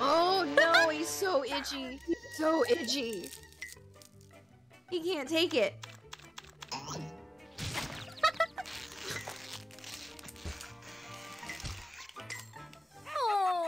Oh no, he's so itchy. So itchy. He can't take it.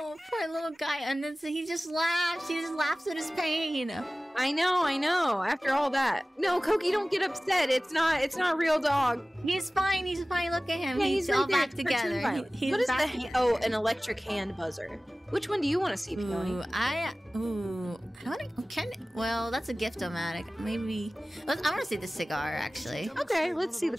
Oh, poor little guy. And then he just laughs. He just laughs at his pain. I know, I know. After all that. No, Koki, don't get upset. It's not it's not a real dog. He's fine. He's fine. Look at him. Yeah, he's, he's right all there. back together. He- he's what is the back ha- together. Oh, an electric hand buzzer. Which one do you want to see, Ooh, I ooh, I want to. Can well, that's a gift-o-matic. Maybe. Let's, I want to see the cigar actually. Okay, let's see the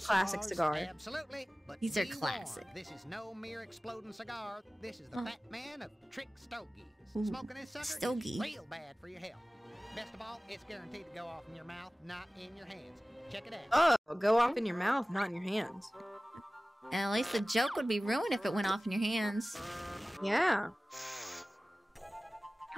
classic cigar. Absolutely. But These are classic. warned, This is no mere exploding cigar. This is the Oh. fat man of Trick Stogies. Ooh, Smoking this sucker Stogie. is real bad for your health. Best of all, it's guaranteed to go off in your mouth, not in your hands. Check it out. Oh, go off in your mouth, not in your hands. And at least the joke would be ruined if it went off in your hands. Yeah.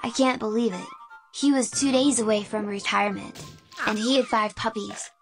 I can't believe it. He was two days away from retirement. And he had five puppies.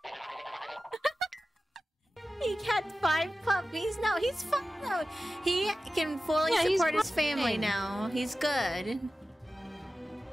He had five puppies. No, he's fine though. He can fully Yeah, support his family now. He's good.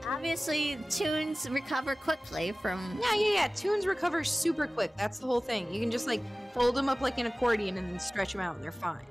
Obviously, tunes recover quickly from. Yeah, yeah, yeah. Tunes recover super quick. That's the whole thing. You can just like fold them up like an accordion and then stretch them out and they're fine.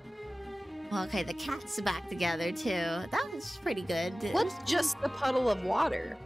Well, okay, the cat's back together too. That was pretty good. What's just a puddle of water?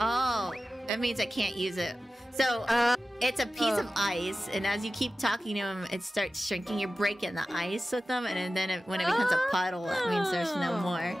Oh, that means I can't use it. So Uh, it's a piece uh. of ice, and as you keep talking to him, it starts shrinking. You're breaking the ice with them, and then it, when it becomes a puddle, that means there's no Oh. more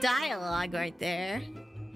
dialogue right there.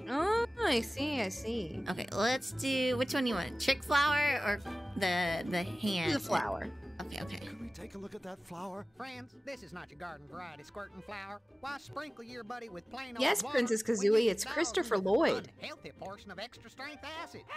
Oh, I see. I see. Okay, let's do which one you want? Trick flower or the the hand? The flower. Okay, okay. Can we take a look at that flower? Friends, this is not your garden variety squirting flower. Why sprinkle your buddy with plain Yes, old water Princess when Kazooie, it's Christopher indulge in an Lloyd. Unhealthy portion of extra strength acid.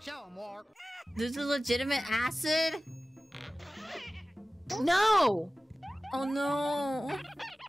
Show 'em, War. There's a legitimate acid. No. Oh no.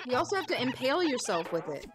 You also have to impale yourself with it.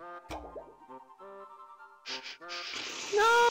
No.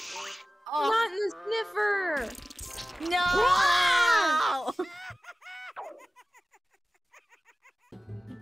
Oh Not in the sniffer. no.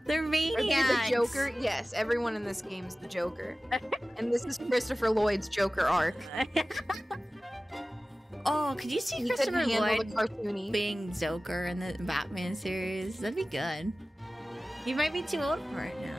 They're maniacs. Are they the Joker? Yes, everyone in this game is the Joker. and this is Christopher Lloyd's Joker arc. oh, could you see He Christopher Lloyd being Joker in the Batman series? That'd be good. You might be too old for it now.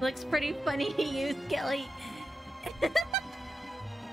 Looks pretty funny to you, Skelly.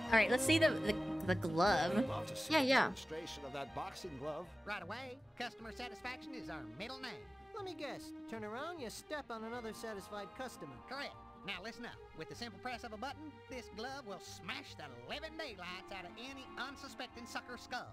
All right, let's see the the, the glove. I'd love to see Yeah, yeah. demonstration of that boxing glove. Right away, customer satisfaction is our middle name. Let me guess. Turn around, you step on another satisfied customer. Correct. Now listen up. With the simple press of a button, this glove will smash the living daylights out of any unsuspecting sucker skull.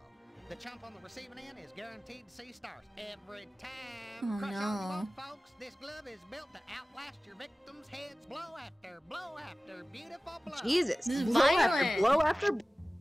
The chump on the receiving end is guaranteed to see stars every time. Oh, Crush on no. your folks. This glove is built to outlast your victims' heads blow after blow after beautiful blow. Jesus. This is blow violent. after blow after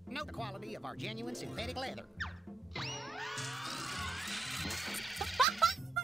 Note the quality of our genuine synthetic leather. my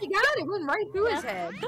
god, it went right through his head.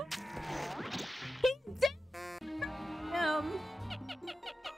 Um,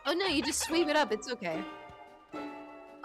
Oh no, you just sweep it up, it's okay.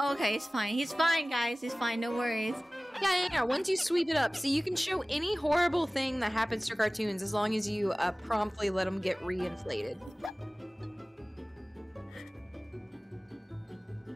Okay, he's fine. He's fine, guys. He's fine. No worries. Yeah, yeah, yeah. Once you sweep it up, so you can show any horrible thing that happens to cartoons as long as you uh, promptly let them get reinflated.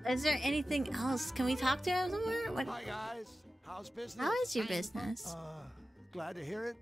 Is there anything else? Can we talk to him somewhere? What? Hi guys, how's business? How is your business? Uh, glad to hear it.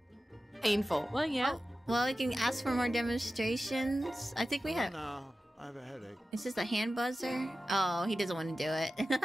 Painful. Well, yeah. Oh, well, we can ask for more demonstrations. I think we have. No, I have a headache. Is this a hand buzzer? Oh, he doesn't want to do it.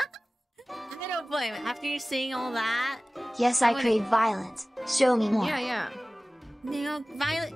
I don't blame him. After you seeing all that, Yes, I I wanna- crave violence. Show me more. Yeah, yeah. you know, Violet,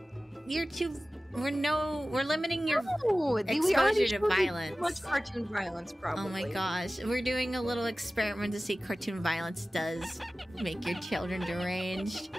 you're too. We're no. We're limiting your. Oh, we Exposure to showed you too violence. Much cartoon violence, probably. Oh my gosh, we're doing a little experiment to see cartoon violence does make your children deranged.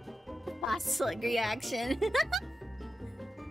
Fast slug reaction.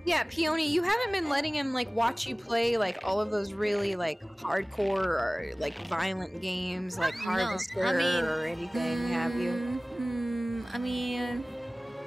Yeah, Peony, you haven't been letting him like watch you play like all of those really like hardcore or like violent games like No, Harvester I mean, or anything, have you? Mm, I mean,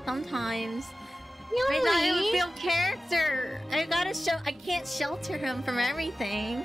sometimes. I gotta Peony? build character. I gotta show. I can't shelter him from everything.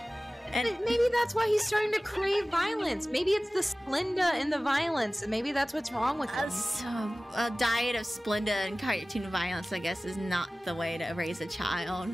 And maybe that's why he's starting to crave violence. Maybe it's the Splenda and the violence, maybe that's what's wrong with him. a, so, a diet of Splenda and cartoon violence, I guess, is not the way to raise a child.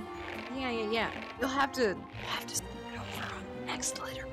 Yeah, yeah, yeah. You'll have to you'll have to it over on the next letter.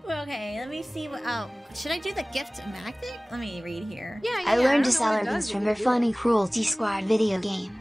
Okay, let me see what. Oh, should I do the gift magnet? Let me read here. yeah, yeah. I learned don't to sell it organs from you your do funny Cruelty Squad video game.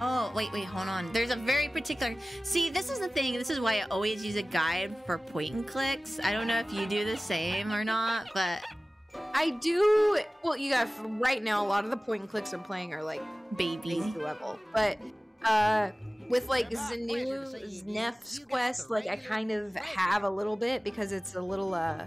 Oh, wait, wait, hold on. There's a very particular. See, this is the thing. This is why I always use a guide for point and clicks. I don't know if you do the same or not, but I do. Well, you got right now. A lot of the point and clicks I'm playing are like baby. level, but uh, with like pleasure Zenu see you. Nef's You got quest, like I kind of have a little bit because it's a little uh.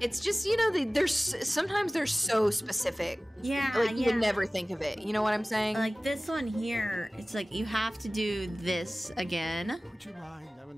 It's just you know they, they're sometimes they're so specific Yeah, like you yeah. would never think of it. You know what I'm saying? Like this one here, it's like you have to do this again.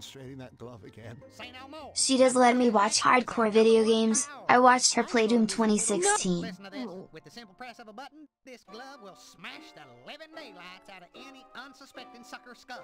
Would you mind demonstrating that glove again? Say no more. She does let me watch hardcore video games. I watched her play Doom 2016. Listen to this. With the simple press of a button, this glove will smash the living daylights out of any unsuspecting sucker skull.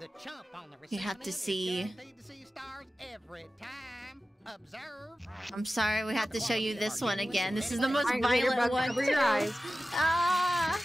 The chump on the You have to see- guaranteed to see stars every time. Observe. I'm sorry, we have to show you this one again. This is the most violent bud, one. cover your too. eyes. Ah,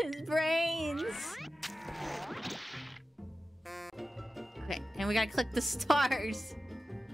his brains. Okay, and we gotta click the stars.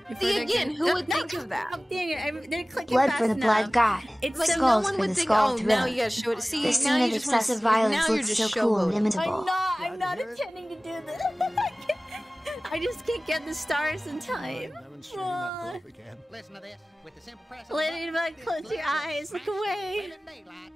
Before See again, who No, would no, think of that? Oh, dang it! I didn't click it Blood fast for the enough. blood god. It's like so- no Skulls one for would the think. skull Oh, thrill. now you gotta show it. See, The now scene you of just wanna excessive see- now violence you're looks just so cool and showboating. imitable. I'm not. I'm not intending to do this. I just can't get the stars in time. Mind demonstrating that glove again? listen to this. With the simple press of a Ladybug, button, this close your eyes, look away.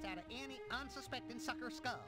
out of any unsuspecting sucker skull.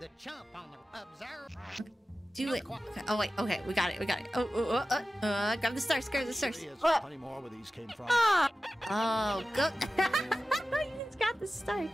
The chump on the observe. Do it. Okay. Oh wait. Okay, we got it. We got it. Oh, oh, oh, uh, uh, grab the stars. Grab the stars. City has What? plenty more where these came from. Oh, go. you just got the stars.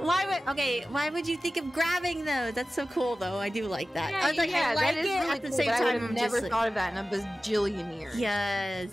Why would? Okay. Why would you think of grabbing those? That's so cool, though. I do like that. I was like, I like that is it. really At the cool, same but I time, would have never just like, thought of that in a bazillion years. yes.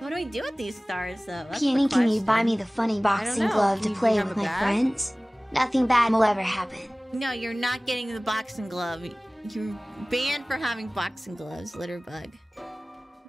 What do we do with these stars, though? That's Peony, can you buy me the funny boxing glove Can to play with my bag? friends? Nothing bad will ever happen. No, you're not getting the boxing glove. You're banned for having boxing gloves, Litterbug.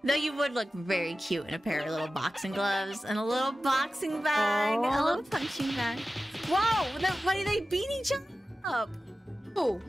Though you would look very cute in a pair of little boxing gloves and a little boxing bag, a little punching bag. Whoa! The, why do they beat each other up? Oh,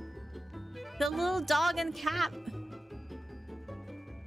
The little dog and cat.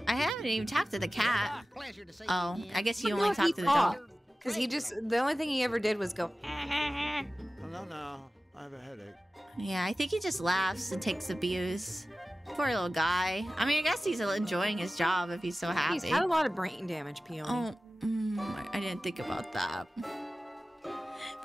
I haven't even talked to the cat. Ah, to Oh. I guess you But only no, talked to the dog. because he just the only thing he ever did was go. Oh, no, no. I have a headache. Yeah, I think he just laughs and takes abuse. Poor little guy. I mean, I guess he's enjoying his job if he's so happy. He's had a lot of brain damage, Peony. Oh, mm, I- I didn't think about that.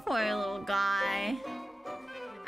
Poor little guy.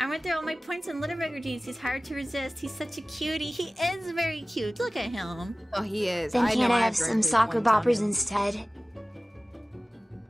I went through all my points in Litterburger jeans. He's hard to resist. He's such a cutie. He is very cute. Look at him. Oh, he is. Then I can't know I I've some soccer boppers instead?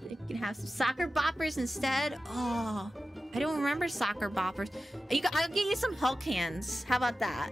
You can have some soccer boppers instead. Oh, I don't remember soccer boppers. You, got- I'll get you some Hulk hands. How about that?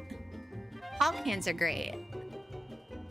Hulk hands are great.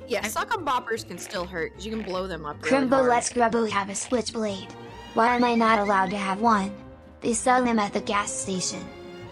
Yeah, I'm- boppers can still hurt you can blow them up. Really Crimbo hard. lets Grubbo have a switchblade. Why am I not allowed to have one? They sell them at the gas station.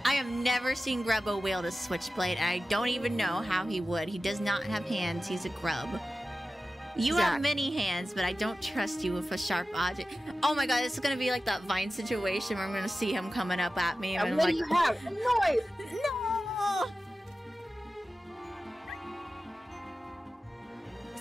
I have never seen Grubbo wield a switchblade, and I don't even know how he would. He does not have hands. He's a grub. You have many hands, but I don't trust you with a sharp object. Oh my god, this is gonna be like that Vine situation where I'm gonna see him coming up at me, and And I'm what like, do you have? Knife. no.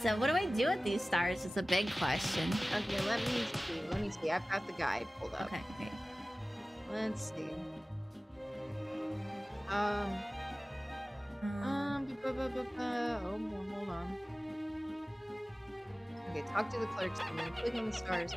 So what do I do with these stars? Is a big question. Okay, let me see. Let me see. I've got the guide pulled up. Okay, okay. Let's see. Um. Um, Um. bu- bu- bu- Oh, hold on. Okay, talk to the clerks and then click on the stars.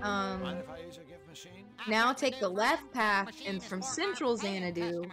Um. Mind if I use your gift machine? Now take the left path and from Central Zanydu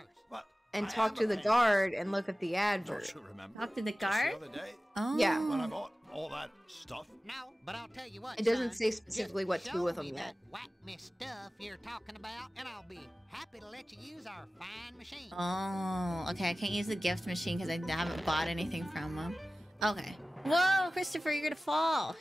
and talk to the guard and look at the advert. Talk to the guard? The other day, oh. Yeah. when I bought all that stuff. No, but I'll tell you what. It doesn't say specifically what to do with them yet. that whack me stuff you're talking about, and I'll be happy to let you use our fine machine. Oh, okay. I can't use the gift machine because I haven't bought anything from them. Okay. Whoa, Christopher, you're gonna fall.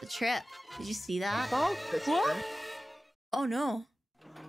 The trip. Did you see that? Fall, Christopher. Oh no.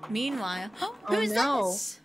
Meanwhile, Oh, who's no. this?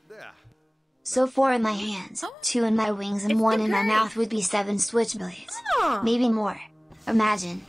So four in my hands, two in my wings, and It's one in my mouth would be seven switchblades. Huh. Ah. Maybe more. Imagine.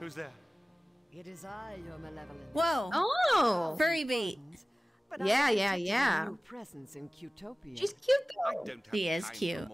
Who's there? It is I, your malevolent. Whoa. Oh. Furry bait. But Yeah, I yeah, yeah. New presence in Cutopia. She's cute I though. don't have She is time cute.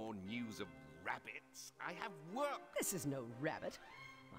For more news of rabbits. I have work. This is no rabbit.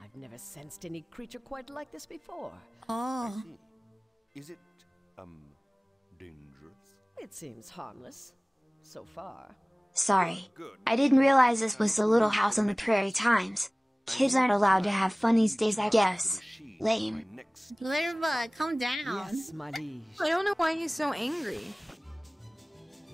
I've never sensed any creature quite like this before. I Oh. see. Is it, um, dangerous? It seems harmless. So far. Sorry. Good. I didn't realize this was the Little House on the Prairie Times. Kids aren't allowed to have fun these days, I guess. Lame. my next calm down. Yes, my liege. I don't know why he's so angry.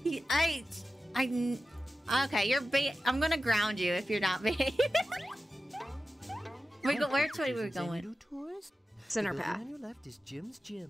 He- I, I, okay, you're bait. I'm gonna ground you if you're not bait. we go. Where's where we're going? Tours? Center the building path. on your left is Jim's gym.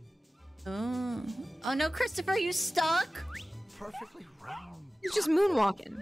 Oh. Oh no, Christopher, you stuck. Perfectly round. He's just moonwalking.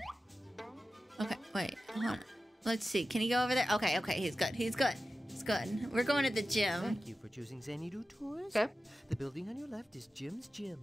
Okay, wait. Hold on. Let's see. Can he go over there? Okay, okay, he's good. He's good. He's good. We're going to the gym. Thank you for choosing Zanydu Tours. Okay. The building on your left is Jim's gym.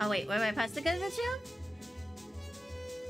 Oh wait, where am I supposed to go to the gym?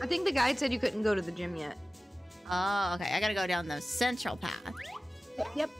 I think the guide said you couldn't go to the gym yet. Oh, okay. I gotta go down the central path. Yep.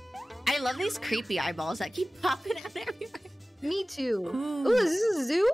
I love these creepy eyeballs that keep popping out everywhere. Me too. Ooh. Ooh, is this a zoo?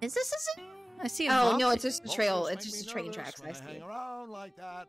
Is this a zoo? I see a Oh no, it's just a trail. It's just a train nervous tracks. I see. hang around like that.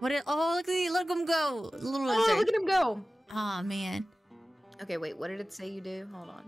What? It, oh, look at the, look him go, little Oh, lizard. look at him go. Oh man. Okay, wait. What did it say you do? Hold on.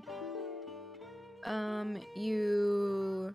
Um, you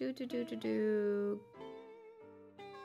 do do do do do.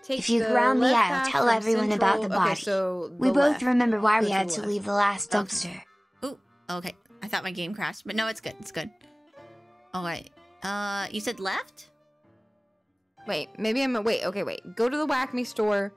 Take If you ground me, I'll tell everyone about the Central- body. Okay, so we the both left. remember why we Go had to leave the last Okay. dumpster. Ooh, okay. I thought my game crashed, but no, it's good. It's good. All right. Uh, you said left? Wait, maybe I'm. Wait, okay, wait. Go to the Whack Me store.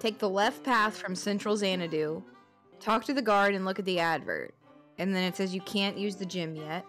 Take the left path from Central Zanydu. Talk to the guard and look at the advert. And then it says you can't use the gym yet.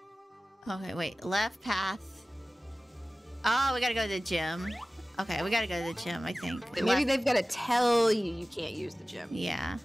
Okay, wait. Left path. Oh, we gotta go to the gym. Okay, we gotta go to the gym, I think. Maybe Left- they've got to tell you you can't use the gym. Yeah.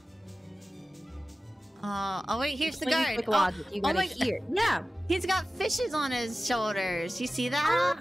Uh, oh, wait, here's the Plain guard. quick Oh, logic, you oh gotta my- hear. Yeah, He's got fishes on his shoulders. You see that?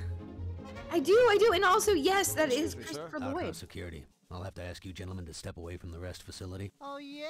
I do, I do. And also, yes, that is Excuse me, sir. Christopher Outcross Lloyd. security. I'll have to ask you gentlemen to step away from the rest facility. Oh, yeah?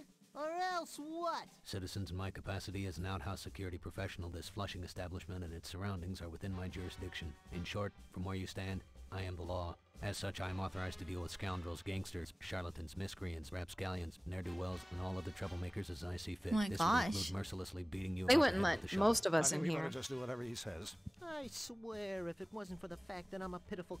Or else what? Citizens in my capacity as an outhouse security professional, this flushing establishment and its surroundings are within my jurisdiction. In short, from where you stand, I am the law. As such, I am authorized to deal with scoundrels, gangsters, charlatans, miscreants, rapscallions, ne'er-do-wells, and all other troublemakers as I see fit. My this gosh. would include mercilessly beating you They wouldn't let a shovel. most of us think in we here. better just do whatever he says. I swear, if it wasn't for the fact that I'm a pitiful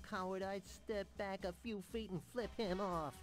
coward, I'd step back a few feet and flip him off.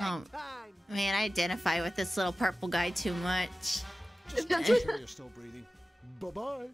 Um, Time! man, I identify with this little purple guy too much. Just make sure you're still breathing. Bye-bye.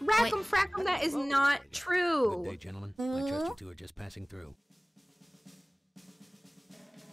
Rackham Frackham, that is not true. Good day, gentlemen. I trust you two are just passing through.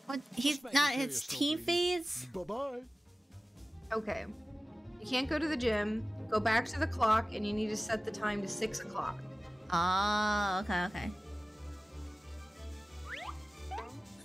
What? He's Just not sure his you're team phase? Bye-bye. Okay. You can't go to the gym. Go back to the clock, and you need to set the time to six o'clock. Oh, okay, okay.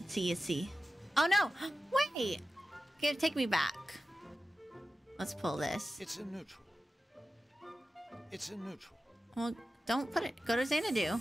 Let's see, let's see. Oh no! Wait! Okay, take me back. Let's pull this. It's a neutral. It's a neutral. Well, don't put it. Go to Zanydu.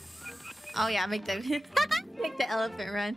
Oh yeah, make the make the elephant run.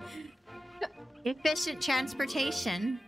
Efficient transportation.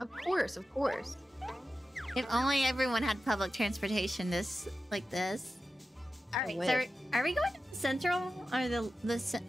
Of course, of course. If only everyone had public transportation this like this. All right, so are, are we going to the central or the the? cen-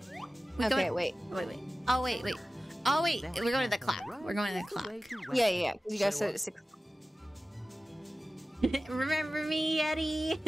We Okay, going- wait. Oh, wait, wait. Oh wait, wait. Oh wait, we're going to the clock. We're going to the clock. Yeah, yeah, yeah. 'cause you guys Say said what? it six. Remember me, Eddie?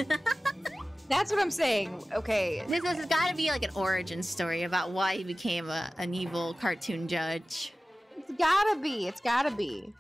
That's what I'm saying. Okay. this has got to be like an origin story about why he became a, an evil cartoon judge. It's gotta be. It's gotta be.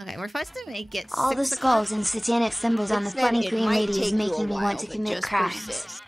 Okay, we're supposed to make it. All the six o'clock. skulls and satanic symbols on the funny green lady is making me want to commit crimes. persist.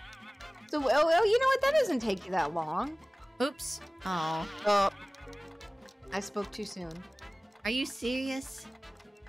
So, oh, well, you know what? That doesn't take you that long. Oops. Oh, Oh, I spoke too soon. are you serious?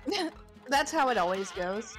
That's how it always goes.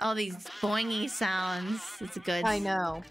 All these boingy sounds. It's a good. I know.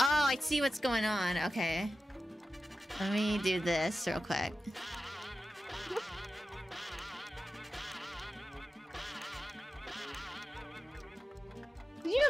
Oh, I see what's going on. Okay. Let me do this real quick.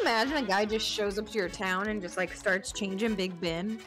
Imagine a guy just shows up to your town and just like starts changing Big Ben?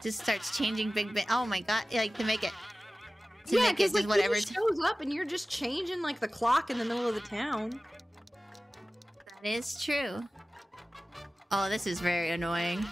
Just starts changing Big Ben. Oh my god! Like to make it. To yeah, because like whatever. he shows up and you're just changing like the clock in the middle of the town. That is true. Oh, this is very annoying.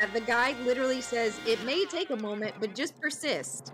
And the guy literally says, "It may take a moment, but just persist."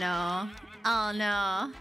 No. Oh no.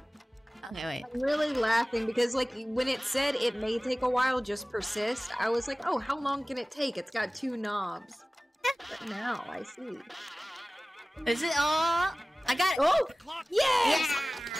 Okay. Wait. I'm really laughing because like when it said it may take a while, just persist. I was like, "Oh, how long can it take? It's got two knobs." but now I see. Is it? Oh, I got it. Oh, yes!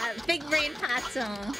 Yeah. Big brain possum. Okay,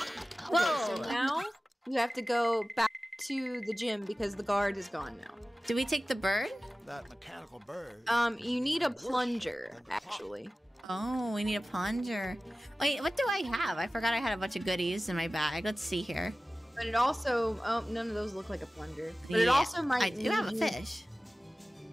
Whoa. so now you have to go back to the gym because the guard is gone now. Do we take the bird? That mechanical bird. Um, you need a plunger, actually. Oh, we need a plunger. Wait, what do I have? I forgot I had a bunch of goodies in my bag. Let's see here. But it also, oh, none of those look like a plunger. But it also might. I do have a fish.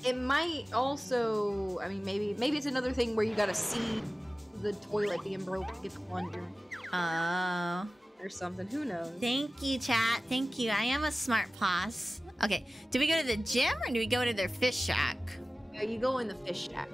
It might also, I mean, maybe maybe it's another thing where you gotta see the toilet being broke to get the plunger. Oh. or something. Who knows? Thank you, chat. Thank you. I am a smart boss. Okay, do we go to the gym or do we go to their fish shack? Yeah, you go in the fish shack.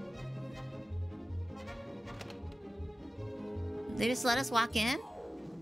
They just let us walk in?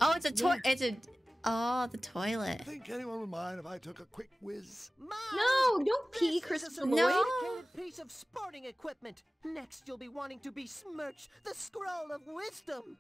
Oh, it's a toilet. It's a. Oh, the toilet. Think anyone would mind if I took a quick whiz? No, don't pee, Christopher Lloyd. No. Dedicated piece of sporting equipment. Next, you'll be wanting to besmirch the scroll of wisdom.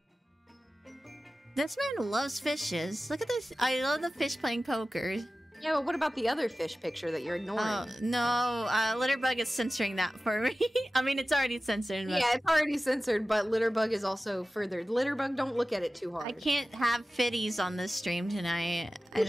This man loves fishes. Look at this. I love the fish playing poker. Yeah, but what about the other fish picture that you're ignoring? Oh, no. Uh, Litterbug is censoring that for me. I mean, it's already censored. But Yeah, it's already censored, but Litterbug is also furthered. Litterbug, don't look at it too hard. I can't have fitties on this stream tonight.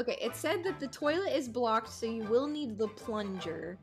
Okay, it said that the toilet is blocked, so you will need the plunger.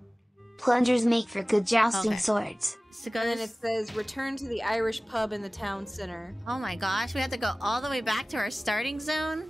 Plungers make for good jousting Okay. swords. so go And then it says return to the Irish pub in the town center. Oh my gosh, we have to go all the way back to our starting zone?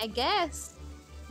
I guess.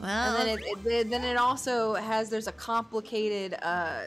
Well, And then it, it- it- then it also has there's a complicated uh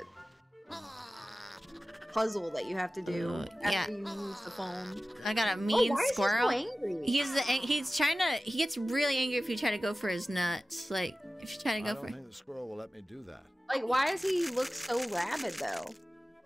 puzzle that you have to do Ooh, after yeah. you use the phone. I got a Oh, mean why is he so squirrel. angry? He's the, he's trying to he gets really angry if you try to go for his nuts. Like if you try to go I go don't for think the squirrel will let me do that. Like, why does he look so rabid though?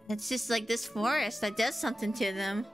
it's just like this forest that does something to them.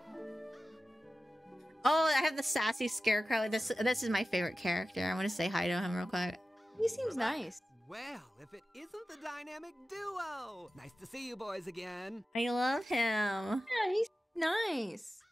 Oh, I have the sassy scarecrow. This this is my favorite character. I want to say hi to him real quick. He seems nice. Well, if it isn't the dynamic duo! Nice to see you boys again. I love him. Yeah, he's nice.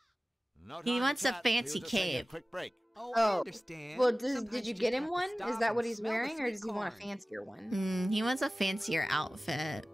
No He wants a chat. We fancy just taking a cape. quick break. Oh, I Oh, understand. Well, does, did you get him one? Is that what he's wearing, or sweet does he want a fancier one? Mm, he wants a fancier outfit.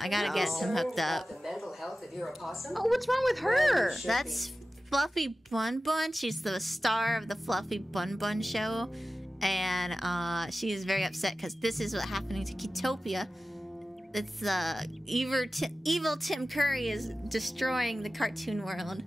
I gotta get him hooked up. the mental health of your opossum? Oh, what's wrong with her? should That's Fluffy Bun Bun. She's the star of the Fluffy Bun Bun show. And uh, she is very upset because this is what's happening to Cutopia. It's uh, evil, evil Tim Curry is destroying the cartoon world.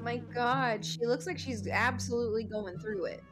My God, she looks like she's absolutely going through it.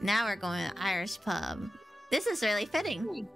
Now we're going to the Irish pub. This is really fitting.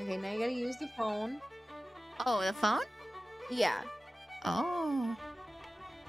Okay, now you gotta use the phone. Oh, the phone? Yeah. Oh.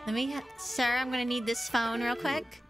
Let me, ha- sir, I'm gonna need this phone real quick.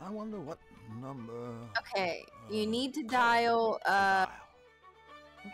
I wonder what number. Okay, you need to dial uh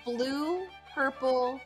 blue, purple,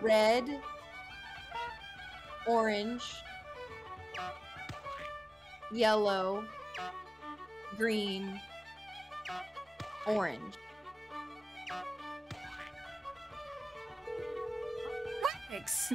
red, orange, yellow, green, orange. Works.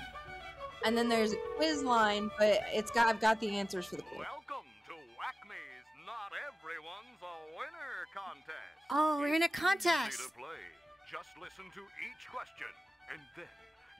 And then there's a quiz line, but it's got I've got the answers for the quiz. Welcome to Acme's Not Everyone's a Winner contest. Oh, we're in a Easy contest. to play. Just listen to each question, and then,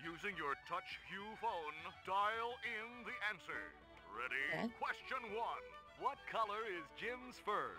using your touch hue phone, dial in the answer. Ready? Okay. Question one. What color is Jim's fur?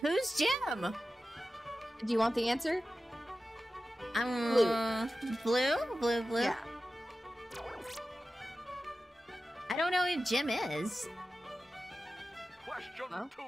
Who's Jim? Do you want the answer? Um, Blue. blue, blue, blue. Yeah. I don't know who Jim is. Question Well. two.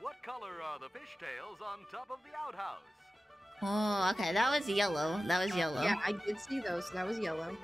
What color are the fishtails on top of the outhouse? Oh, okay. That was yellow. That was yellow. Yeah, I did see those. That was yellow.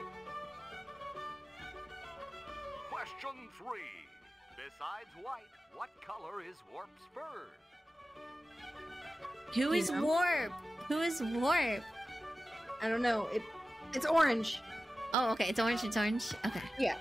Question three. Besides white, what color is Warp's fur? Who is You know? Warp? Who is Warp? I don't know. It it's orange. Oh, okay. It's orange. It's orange. Okay. Yeah.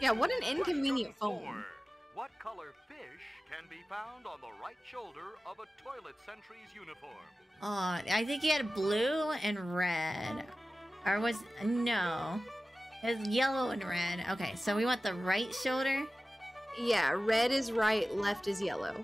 Yeah, what an inconvenient Question phone. four. What color fish can be found on the right shoulder of a toilet sentry's uniform? Oh, I think he had blue and red. Or was no. It was yellow and red. Okay, so we want the right shoulder. Yeah, red is right, left is yellow.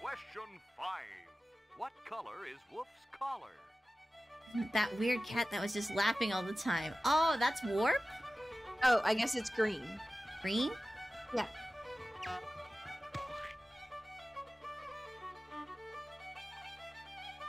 Question five. What color is Wolf's collar? That weird cat that was just laughing all the time. Oh, that's Warp? Oh, I guess it's green. Green? Yeah.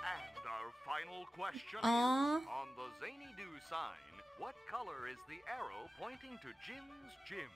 And our final question Aw. is on the Zanydu sign, what color is the arrow pointing to Jim's gym?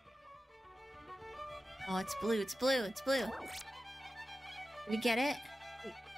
Oh, it's blue. It's blue. It's blue. Did we get it?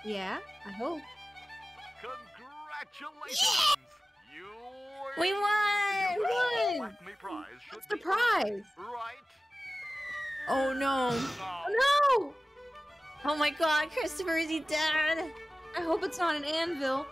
Yeah, I hope. Congratulations! You We won! We won! Acme prize What's the prize? right. Oh no. Oh no! Oh my god, Christopher, is he dead? I hope it's not an anvil.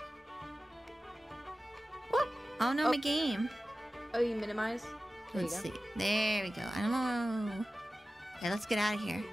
What? Oh no, Oh. my game. Oh, you minimize? There Let's you see. There we go. I don't know. Okay, let's get out of here.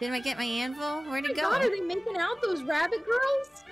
Did I get my anvil? Where'd go. it Oh go? my God, are they making out those rabbit girls?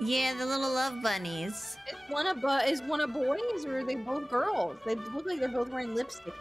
Yeah, the little love bunnies. Is one a bu- is one a boys or are they both girls? They look like they're both wearing lipstick.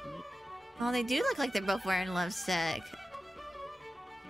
Oh, they do look like they're both wearing lipstick.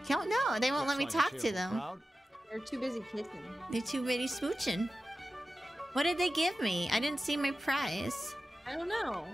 Don't know. They won't let me talk to them. They're too busy kissing. They're too busy smooching. What did they give me? I didn't see my prize. I don't know.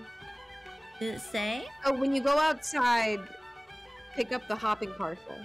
Did it say? Oh, when you go outside, pick up the hopping parcel.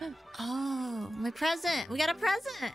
Oh, my present. We got a present.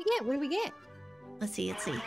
We get. What do we get? Let's see. Let's see.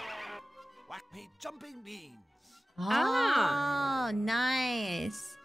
Whack me jumping beans. Oh, Ah. nice.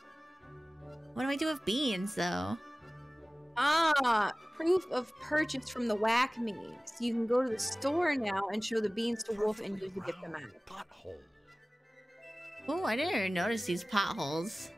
What do I do with beans, though? Ah, proof of purchase from the Whack Me. So you can go to the store now and show the beans to Wolf and you can get them out. Pothole. Oh, I didn't even notice these potholes.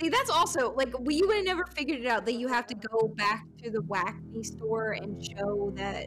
See, that's also like well, you would have never figured it out that you have to go back to the Whack Me store and show that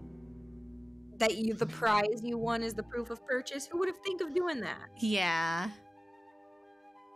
that you the prize you won is the proof of purchase. Who would have think of doing that? Yeah.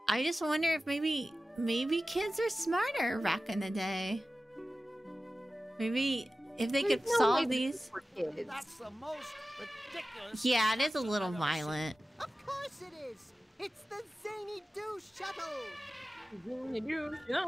I just wonder if maybe maybe kids are smarter back in the day. Maybe if they There's could no solve these. for kids. That's the most ridiculous. Yeah, it is a little violent. Of course it is. It's the Zany Do shuttle.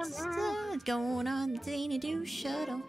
Sun's going on the Zanydu shuttle.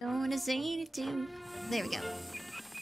Going to Zanydu. There we go.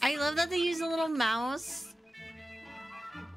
I love that they use a little mouse.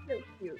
So cute.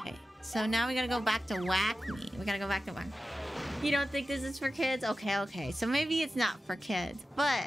Okay, so now we gotta go back to Whack Me. We gotta go back to Whack. You don't think this is for kids? Okay, okay. So maybe it's not for kids, but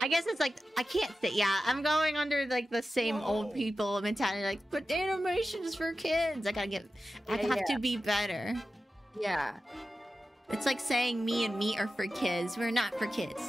I guess it's like I can't say. Yeah, I'm going under like the same old people mentality. Like, but animation is for kids. I gotta get. I Yeah, have yeah. to be better. Yeah. It's like saying me and me are for kids. We're not for kids.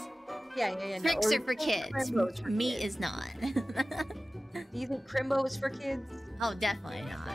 Yeah, yeah, yeah. Tricks or are for kids. For Meat kids. is not. Do you think Crimbo is for kids? oh, definitely not.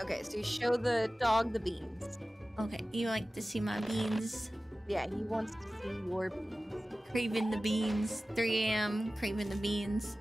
Okay, so you show the dog the beans. Okay, you like to see my beans? Yeah, he wants to see your beans. Craving the beans. 3 a.m. Craving the beans.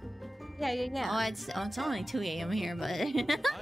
Yeah, yeah, yeah. Oh, it's oh, it's only 2 a.m. here, but I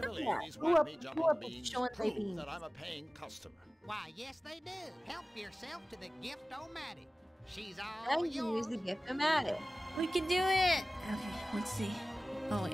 believe Yeah, these who Whack up- me who jumping up with beans showing they prove beans? that I'm a paying customer. Why, yes, they do. Help yourself to the gift-o-matic. She's all can yours. use the gift-o-matic. we can do it. Okay, let's see. Oh wait.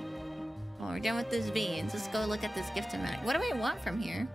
Oh, we're done with these beans. Let's go look at this gift matic. What do I want from here?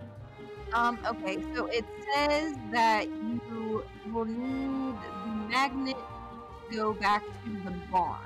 Um, okay, so it says that you will need the magnet to go back to the barn.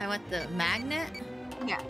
I want the magnet. Yeah.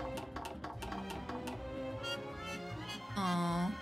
Oh,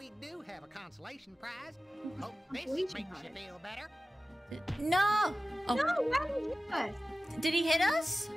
we do have a consolation prize. Hope this Consolation makes you feel better. no! Oh, No, why did he hit us? did he hit us?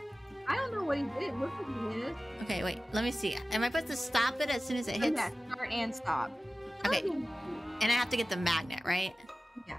I don't know what he did. It looked like he hit us. Okay, wait. Let me see. Am I supposed to stop it as soon as it Oh, hits? yeah, start and stop. Okay. And I have to get the magnet, right? Yeah.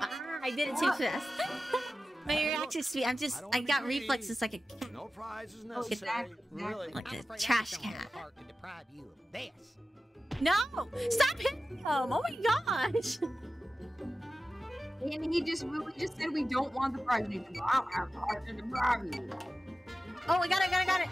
Ah, I did it too fast. My reaction speed. I'm just. I got reflexes like a cat. No prizes Oh, necessary. exactly, Really. Like I'm a trash I don't have cat. the heart to deprive you of this. No! Stop hitting him! Oh my gosh! And he just really just said we don't want the prize. And he goes, I don't have the heart to deprive you. Oh, I got it, got it, got it!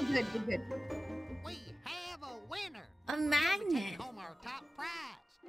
Oh, good, good, good. We have a winner. A magnet! take home our top prize.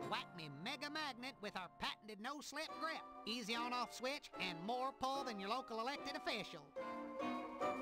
Whack me Mega Magnet with our patented no-slip grip. Easy on-off switch and more pull than your local elected official.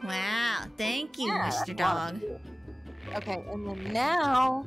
Wow, thank you, Yeah, Mr. that's a lot Dog. Okay, and then now,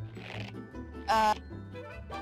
uh,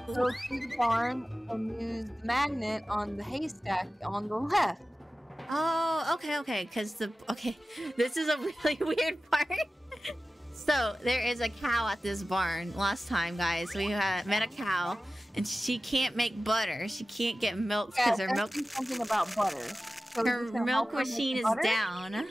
go to the barn and use the magnet on the haystack on the left. Oh, okay, okay, because the. Okay, this is a really weird part. So, there is a cow at this barn. Last time, guys, we had, met a cow, and she can't make butter. She can't get milk because yeah, her milk. Something about butter. So her milk machine is butter? down.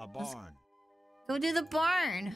A barn. Let's go do the barn.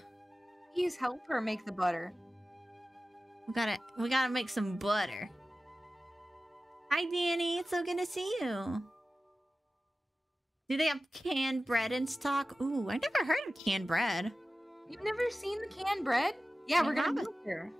Please help her make the butter. We gotta, we gotta make some butter. Hi, Danny. It's so good to see you. Do they have canned bread in stock? Ooh, I never heard of canned bread. You've never seen the canned bread? Yeah, I we're gonna haven't. move here.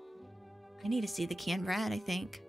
I need to see the canned bread, I think.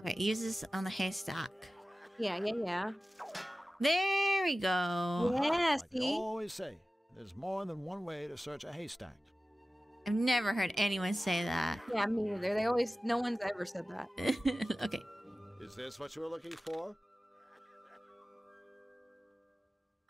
Okay, use this on the haystack. Yeah, yeah, yeah. There we go. Yeah, Like they see? always say, there's more than one way to search a haystack. I've never heard anyone say that. Yeah, me neither. They always, no one's ever said that. okay. Is this what you were looking for?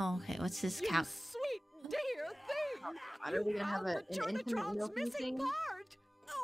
Okay, what's this You cow? sweet oh. dear thing! Are we gonna have a, an intimate Jonatron's milking missing thing? part!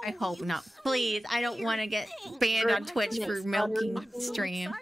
I hope not. Please, I don't want to get banned on Twitch for milking stream.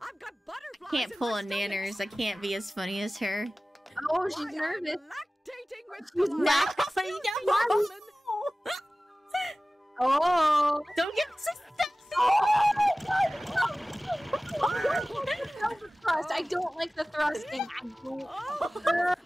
I've got butterflies Can't pull a nanners. I can't be as funny as her. Oh, she's Why, nervous. lactating with She's delight. not- No, Oh! Don't get so sexy. Oh my thrust. I don't like the thrusting. I don't.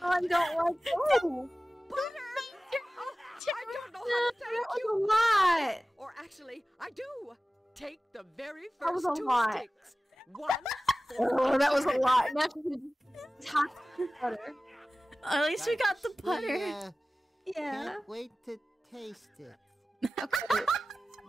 I don't like. Oh, I don't know how to that thank was a lot. Or actually, I do. Take the very That was first a two lot. sticks. One. Oh, that was a lot. Now she's gonna top butter. At least we got the We, butter. uh, Yeah. Can't wait to taste it. Okay.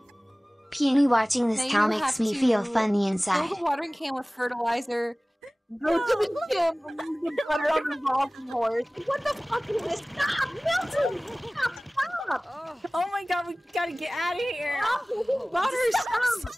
Peony watching this Now cow makes have me feel to funny Fill the watering can with fertilizer. Go to the gym and use the butter on the revolving horse. What the fuck is this? Stop! Milton! Stop! Stop! Oh, Oh my god, we gotta get out of here. Stop butter! Stop! Stop!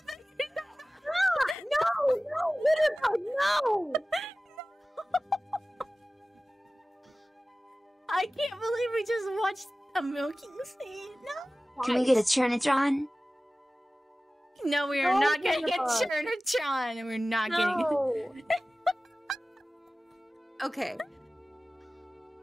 No! No! Litter no! I can't believe we just watched a milking scene. No. Can we get a Chernatron? No, we are No, not gonna get Jennifer. And we're not getting No. okay.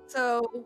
So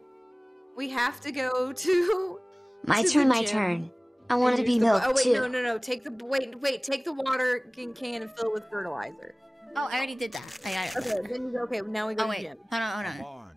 we have to go to. My to the turn, my gym turn. I want to be the bu- Oh wait, too. no, no, no. Take the wait, wait. Take the water can can and fill it with fertilizer. Oh, I already did that. I got it. Okay, then you go. Okay, now we go Oh to wait, gym. hold on, hold A on. barn.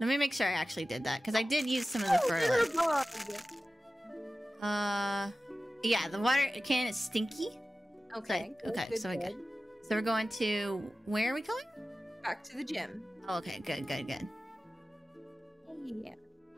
Let me make sure I actually did that because I did use some of the Oh, fertilizer. litter bug. Uh, yeah, the water can is stinky. Okay. good, okay, good, so we good. good. So we're going to where are we going? Back to the gym. Oh, okay, good, good, good. Yeah.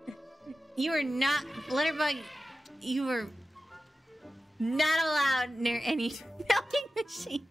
You were not Litterbug. You were not allowed near any milking machine.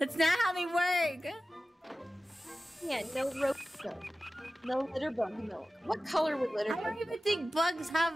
That's not how they work. Yeah. No rope milk. No litter bug milk. What color would litter I bug? don't even think bugs have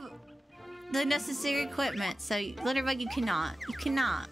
the necessary equipment. So Litterbug, you cannot. You cannot.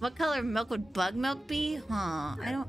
What color milk would bug milk be? Huh? I don't.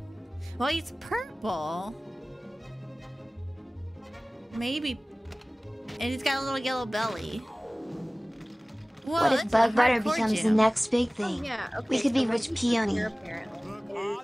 Well, it's purple. Maybe. And it's got a little yellow belly. Whoa, what if bug butter hardcore becomes the next big Oh, thing? yeah. Okay. We could be rich what you should do peony. here, apparently,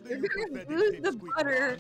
You're gonna lose the butter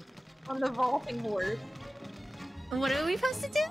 on the vaulting horse. What are we supposed to do?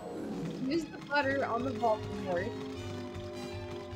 Use the butter on the vaulting horse.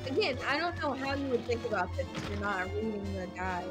Again, I don't know how you would think about this if you're not reading the guide.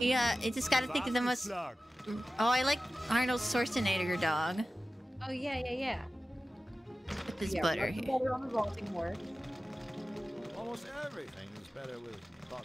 Yeah, it just gotta think of the most. Oh, I like Arnold Schwarzenegger dog Oh yeah, yeah, yeah. with his yeah, butter here. butter on the vaulting horse. Almost everything is better with butter.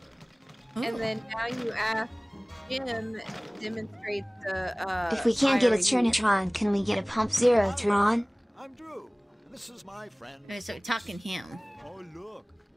Ooh. And then now you ask Jim demonstrate the uh If we can't get a firing unit. Chernatron, can we get a Pump Zero Tron? I'm Drew. This is my friend. Okay, so we're talking him. Oh look,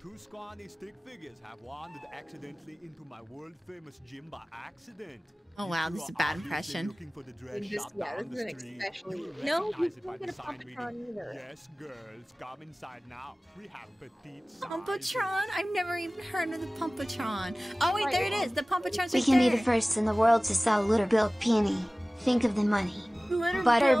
two scrawny stick figures have wandered accidentally into my world-famous gym by accident. Oh wow, two this is a bad impression. Looking for the dress this- shop yeah, down this the is an street. especially- No, you recognize it by can't the get a sign Pumpatron either. Yes, girls, come inside now. We have petite. Pumpatron? I've never even heard of the Pumpatron. Oh wait, there it is. The Pumpatron's We right can be the first in the world to sell Litter Bilk Peony. Think of the money. Litter Butter Bilk.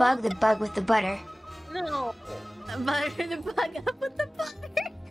bug, the bug with the butter. No. Butter the bug up with the butter.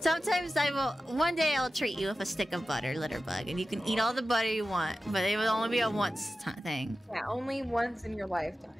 Sometimes I will. One day I'll treat you with a stick of butter, Litterbug, and you can eat all the butter you want, but it will only be a once thing. Yeah, only once in your lifetime.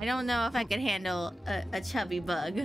I don't know if I could handle a, a chubby bug.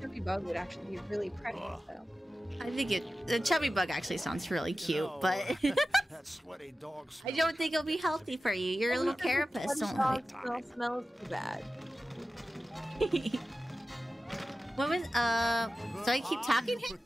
Chubby bug would actually be really pregnant though. I think it the chubby bug actually sounds really cute, but uh, that sweaty dog I don't think it'll be healthy for you. You're a oh, little carapace, don't worry. Smell smells too bad. What was uh? So I keep talking here.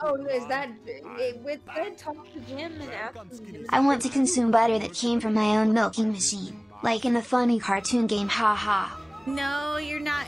Oh, is that it, with Ed talk to Jim and ask him? I want to consume butter that came from my own milking machine, like in the funny cartoon game Ha Ha. No, you're not.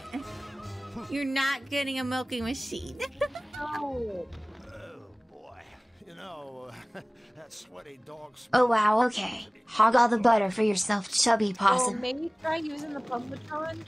You're not getting a milking machine. no. Oh boy, you know, that sweaty dog Oh wow, okay. Hog all the butter for yourself, chubby possum. Oh, possum. maybe try using the Pumbletron.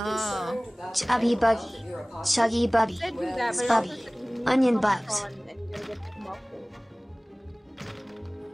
Oh. Chubby buggy. Chuggy bubby. Said do that, but it Spubby. also said you need Onion the bugs. Pumbletron and you're gonna get them muffled.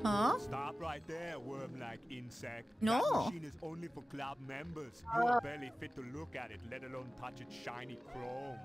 Huh? Stop right there, worm-like insect. No. That machine is only for club members. You're barely fit to look at it, let alone touch its shiny chrome.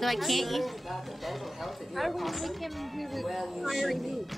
So I can't use. about the mental health of How do we make him do the Well, you should be. move?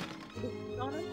Do we on him?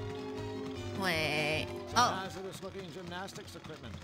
Wait. Oh, Hazardous looking gymnastics equipment.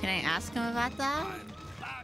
Can I ask him about that?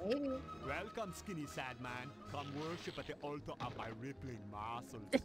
Maybe. Welcome, skinny sad man. Come worship at the altar of my rippling muscles.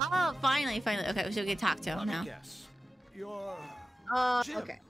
Oh, finally, finally. Okay, so we can talk to him me now. Yes. You're Uh, Jim. okay.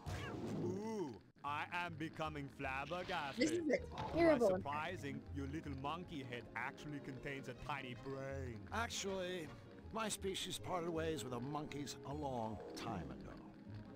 Ooh, I am becoming flabbergasted. This is a terrible my surprising, your little monkey head actually contains a tiny brain. Actually, my species parted ways with the monkeys a long time ago.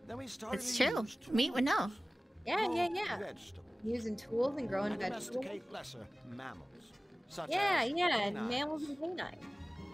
Then we started It's true. use Meat would know. Yeah, yeah, yeah. Vegetables. Using tools and growing and vegetables. domesticate lesser mammals. Such Yeah, as yeah, and mammals and canines.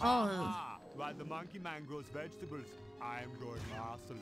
Oh, Ah, while the monkey man grows vegetables, I am growing muscles.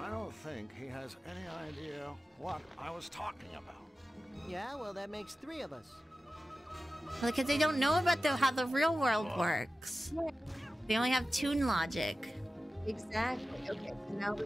I don't think he has any idea what I was talking about. Yeah, well, that makes three of us. because they don't know about the, how the real world works. They only have tune logic. Exactly. Okay, so now we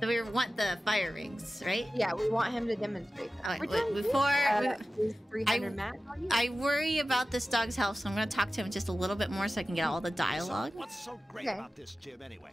So we want the fire rings, right? yeah, we want him to demonstrate that. Okay, wait, before good. we- Uh, is 300 Matt on you? I worry about this dog's health, so I'm gonna talk to him just a little bit more so I can get all the dialogue. So what's so great Okay. about this gym anyway?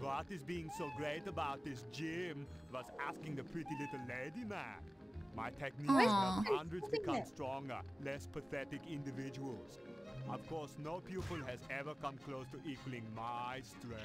What is being so great about this gym was asking the pretty little lady man. My techniques Aw. hundreds become stronger, less pathetic individuals. Of course, no pupil has ever come close to equaling my strength.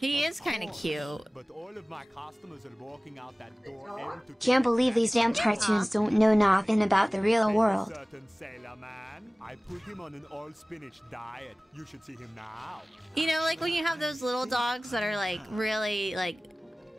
He is kind of cute. But all of my customers are walking out that door empty. Can't believe these damn cartoons don't know nothing about the real world. certain sailor man, I put him on an all spinach diet. You should see him now. You know, like when you have those little dogs that are like really like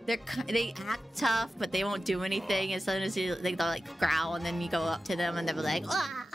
they're they act tough, but they won't do anything. As soon as you like they'll like growl, and then you go up to them and they'll be like, ah!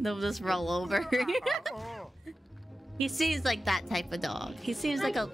They'll just roll over. he seems like that type of dog. He seems like a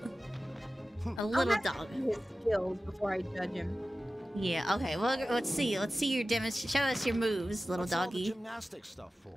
a little I'll have dog. see His skills before I judge him. Yeah. Okay. Well, let's see. Let's see your demonstration. Show us your moves, little What's all the doggy. gymnastics stuff for?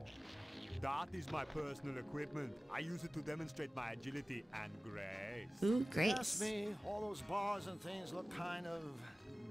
That is my personal equipment. I use it to demonstrate my agility and grace. Ooh, Trust me, all those bars and things look kind of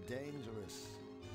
dangerous.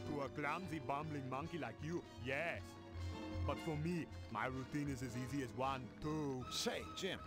To a clumsy, bumbling monkey like you, yes. But for me, my routine is as easy as one, two. Say, Jim,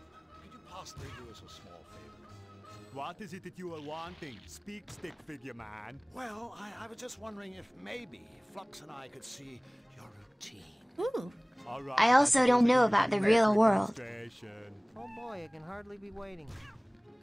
could you possibly do us a small favor? What is it that you are wanting? Speak, stick figure man. Well, I, I was just wondering if maybe Flux and I could see your routine. Ooh. All right, I also don't know about the real world. Oh boy, I can hardly be waiting.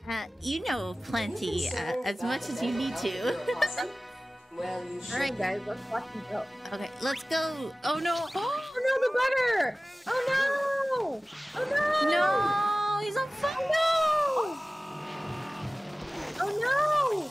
Uh, you know plenty, uh, as much as you need to. Well, you should. All right, guys, let's watch him go. okay, let's go. Oh no! Oh no, the butter! Oh no! Oh no! No, he's on fire! Oh, no!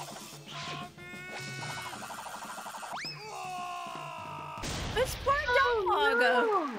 Oh This poor no! dog. No!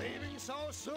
Leaving so soon?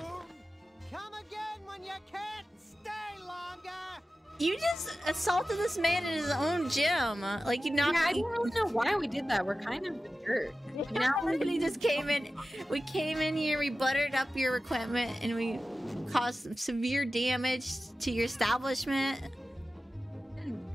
Come again when you can't stay longer! You just assaulted this man in his own gym. Like you knocked. Yeah, I don't know why we did that. We're kind of a jerk. And he just came in. We came in here. We buttered up your equipment, and we caused severe damage to your establishment.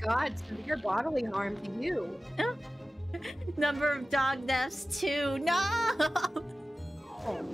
God, severe bodily harm to you. Number of dog deaths too. No. Oh.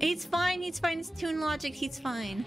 He's fine. He's fine. It's tune logic. He's fine.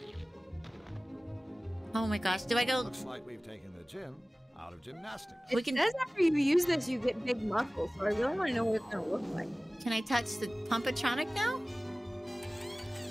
Oh my gosh. Do I go? Looks like we've taken the gym out of gymnastics. It we can... says after you use this, you get big muscles. So I really want to know what it's gonna look like. Can I touch the Pumpatronic now?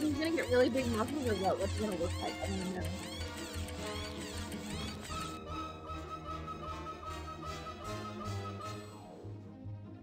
He's gonna get really big muscles, or what? What's it gonna look like? I don't know.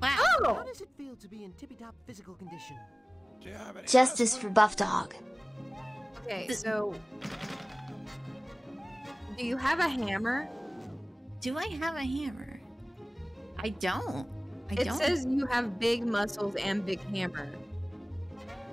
Wow. Oh! How does it feel to be in tippy-top physical condition? Justice for Buff Dog. Okay, so do you have a hammer? Do I have a hammer? I don't. I it don't. It says you have big muscles and big hammer.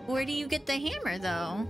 Where do you get the hammer though?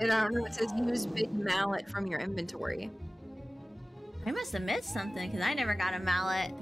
I don't know. It says use big mallet from your inventory. I must have missed something because I never got a mallet.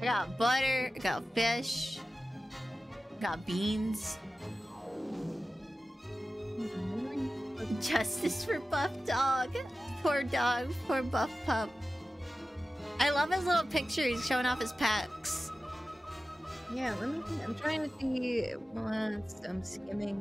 I got butter, I got fish, I got beans. Hmm. Justice for Buff Dog. Poor dog, poor Buff Pup. I love his little picture. He's showing off his pecs. Yeah, let me. I'm trying to see. Once I'm skimming.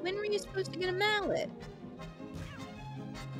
When were you supposed to get a mallet?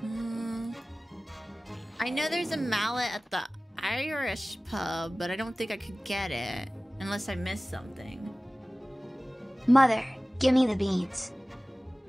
Mm. I know there's a mallet at the Irish pub, but I don't think I could get it unless I missed something. Mother, give me the beans.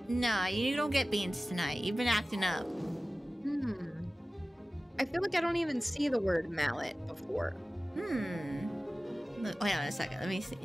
No, you don't get beans tonight. You've been acting up. I feel like I don't even see the word mallet before. Hmm. Look- Wait on a second. Let me see.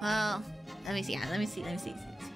Well, let me see. Yeah, let me see. Let me see. see, see.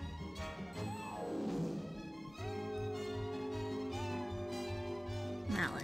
Mallet.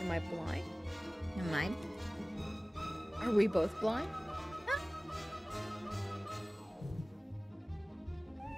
Am I blind? Am I? Are we both blind?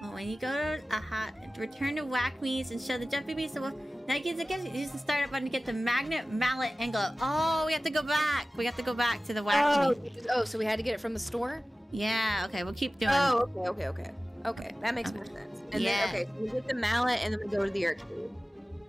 Well, when you go to a hot, return to Whackme's and show the Jumpy Beast the wolf. Now gives a. Use the startup button to get the magnet, mallet, and glove. Oh, we have to go back. We have to go back to the Oh, oh, so we had to get it from the store? Yeah. Okay, we'll keep doing. Oh, okay, okay, okay. Okay, that makes more sense. And Yeah. then, okay, so we get the mallet and then we go to the arcade.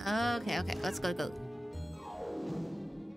Okay, okay. Let's go, go.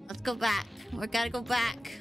Let's go back. We gotta go back.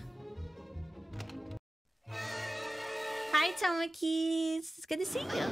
Hi, Tomakis. It's good to see you.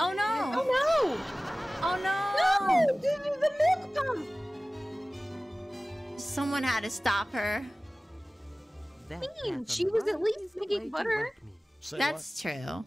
Oh no! Oh no! Oh no! No! This is the milk pump! Someone had to stop her. That Mean, she was at least is making butter. work me. Say That's true.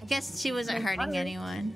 I guess she wasn't Like hurting butter. anyone.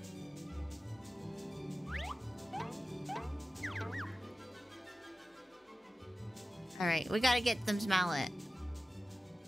All right, we gotta get them's mallet.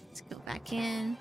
Let's go back in.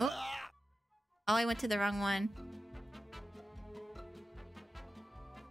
Oh. Oh, I went to the wrong one.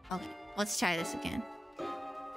Okay, let's try this again.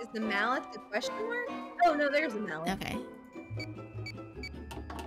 Is the mallet the question mark? Oh no, there's a mallet. Okay.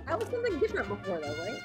That was something different before though, right?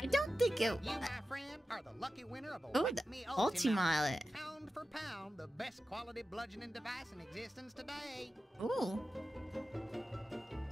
I don't think it. You, my friend, are the lucky winner of a Oh, the Me Ultimallet. Pound for pound, the best quality bludgeoning device in existence today. Ooh.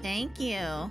Thank you.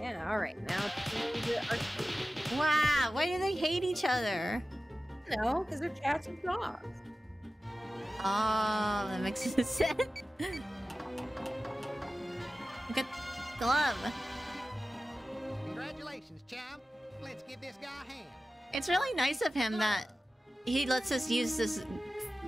Yeah, alright. Now to. Wow, why do they hate each other? No, because they're cats and dogs. Oh, that makes sense. Good glove. Congratulations, champ. Let's give this guy a hand. It's really nice of him that he lets us use this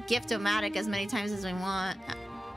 gift-o-matic as many times as we want.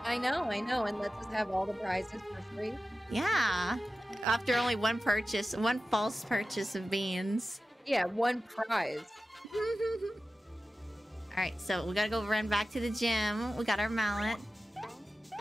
I know, I know, and lets us have all the prizes for free. Yeah. After only one purchase, one false purchase of beans. Yeah, one prize. All right, so we gotta go run back to the gym. We got our mallet.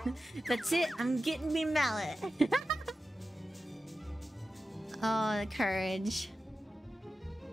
That's it. I'm getting me mallet. oh, the courage.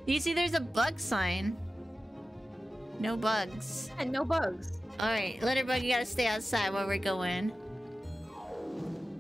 You see, there's a bug sign. No bugs. And no bugs. All right, Litterbug, you gotta stay outside while we're going.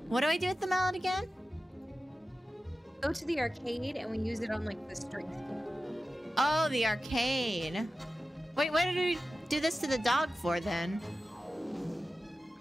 What do I do with the mallet again? Go to the arcade and we use it on like the strength game. Oh, the arcade. Wait, what did we do this to the dog for then?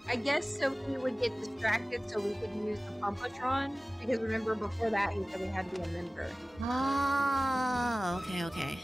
I guess so he would get distracted so we could use the Pumpatron. Because remember before that he said we had to be a member. Oh, okay, okay.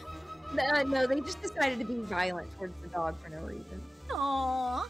Uh, no, they just decided to be violent towards the dog for no reason. Aww.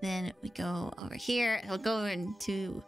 Then we go over here. We'll go into.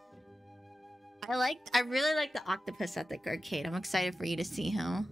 I like. I really like the octopus at the arcade. I'm excited for you to see him.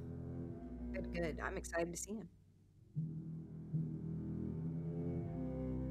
Good, good. I'm excited to see him.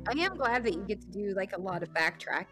I am glad that you get to do like a lot of backtracking.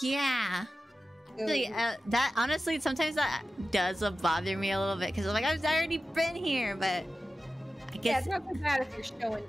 Yeah. Actually, uh, that honestly, sometimes that does bother me a little bit because I'm like, I've already been here, but I Yeah, guess. it's not so bad if you're showing.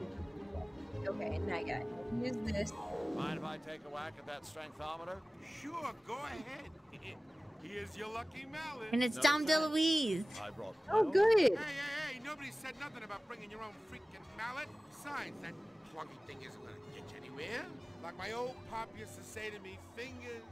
Okay, and I got use this. Mind if I take a whack at that strengthometer? Sure, go ahead. Here's your lucky mallet. and it's Dom DeLuise. I brought Oh, good. Hey, hey, hey, nobody said nothing about bringing your own freaking mallet. Besides, that pluggy thing isn't gonna get you anywhere. Like my old pop used to say to me, fingers,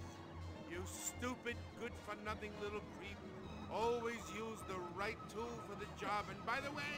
you stupid, good-for-nothing little creep. Always use the right tool for the job. And by the way,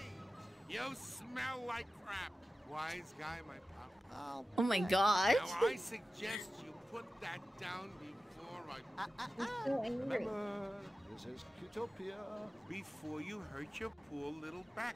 you smell like crap. Wise guy, my pop. Oh, oh my god. Now I suggest you put that down before I. Ah, ah, ah. I'm so. Remember, this is Utopia. Before you hurt your poor little back.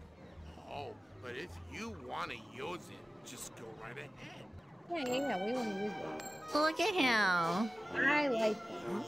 Oh, but if you want to use it, just go right ahead. Yeah, yeah, yeah. We want to use it. Look at him. I like him.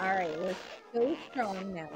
All right, we're so strong now.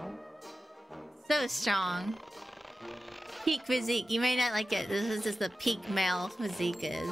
So strong. Peak physique. You may not like it. This is just the peak male physique is.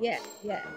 Yeah, yeah.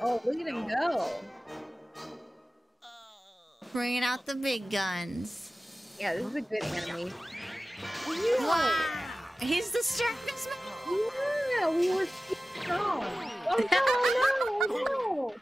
Oh, look at him go. Bringing out the big guns. Yeah, this is a good enemy. Wow. He's the strongest man. Yeah, we were strong. Oh no, no, no.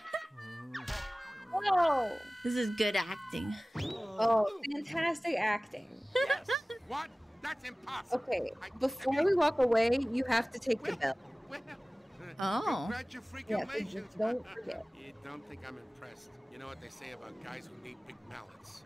Whoa. This is good acting. Oh, fantastic acting. What? That's impossible. Okay, before we walk away, you have to take the bell. Well, Oh. congratulations. Yeah, don't forget. You don't think I'm impressed. You know what they say about guys who need big mallets.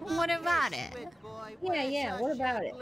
What about it? Yeah, yeah, what about it?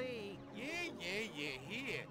Yeah, yeah, yeah, here.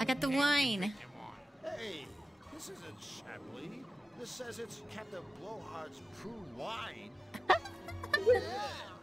I got the wine. Hey, this isn't Chablis. This says it's Captain Blowhard's Prune Wine. Yeah, and I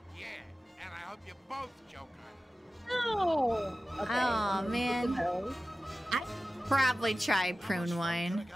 hope you both choke on oh, it. No. Okay, Oh, I'm gonna take the man. bell. I probably try prune wine.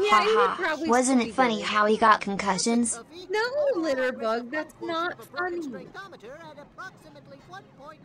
Yeah, you would probably Wasn't it funny good. how he got concussions? No, litter bug, that's not funny. Strengthometer at approximately 1.5.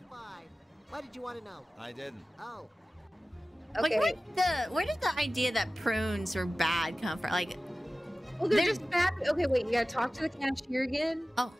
Why did you want to know? I didn't. Oh. Like, Okay. where did the where did the idea that prunes were bad come from? Like, Well, they're They're- just bad. Okay, wait, you gotta talk to the cashier again oh,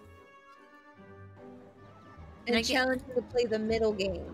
and I get- challenge you to play the middle game.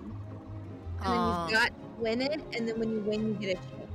And then Oh. you've got to win it, and then when you win, you get a chance.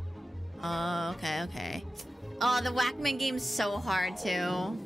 oh, okay, okay. Oh, the Whackman game's so hard too.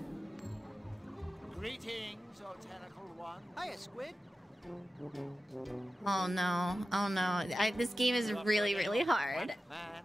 Greetings, O tentacle one. Hiya, Squid. Oh no, oh no. I, this game is really, really hard.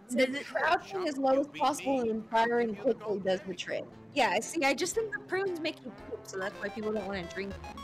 So crouching as low as possible and then firing quickly does the trick. Yeah, see, I just think the prunes make you poop, so that's why people don't want to drink them.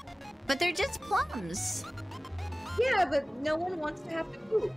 But they're just plums. Yeah, but no one wants to have to poop.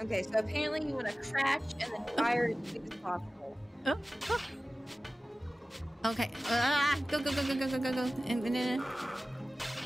Okay, so apparently you want to crash and then fire as quick as possible. Oh, oh. Okay. Ah, go, go, go, go, go, go, go, go. And, and, and,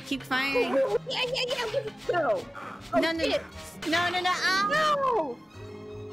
keep firing. Oh, yeah, yeah, yeah, let's go! Oh, No, no, shit. no, no, no. Ah! No!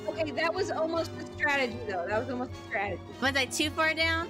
Okay, that was almost a strategy, though. That was almost a strategy. Was I too far down?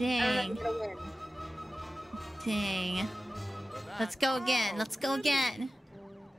Dang, know who to win. dang. Let's go again. Let's go again.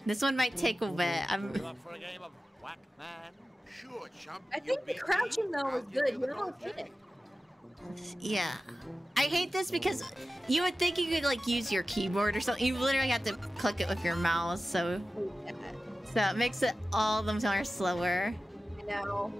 This one might take a bit. I'm. You up for a game of Whack Man? Sure, chump. I think the crouching, though, I'll was good. you You the almost hit it. Yeah. I hate this because you would think you could like use your keyboard or something. You literally have to click it with your mouse, so so it makes it all the more slower. I know.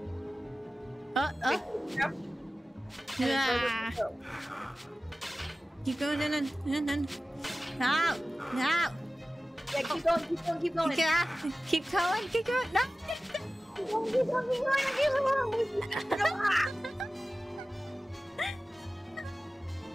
Oh, oh. Crouch. And then Ah. throw Keep going, no, no, no, no. No, no. Yeah, keep going, keep going, keep going. Keep, going, keep going, keep going. No. Keep going, keep going, keep going, keep going.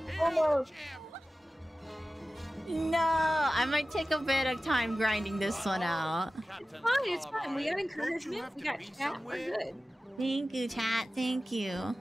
Hail the Almost. No, I might take a bit of time grinding this one out. Captain Fine, it's fine. We got encouragement. We got chat. We're good. Thank you, chat. Thank you.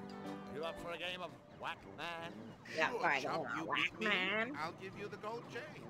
You up for a game of Whack Man? Yeah, Sure, fine, chump. alright, You whack beat me, man. I'll give you the gold chain.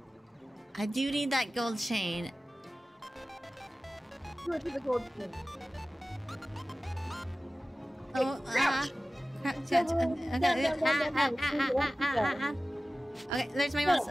I do need that gold chain. Go to the gold chain. Oh, crouch. uh, crouch, Down, crouch, uh, down, okay, ah, ah, ah, ah, ah, ah, ah. There's my mouse.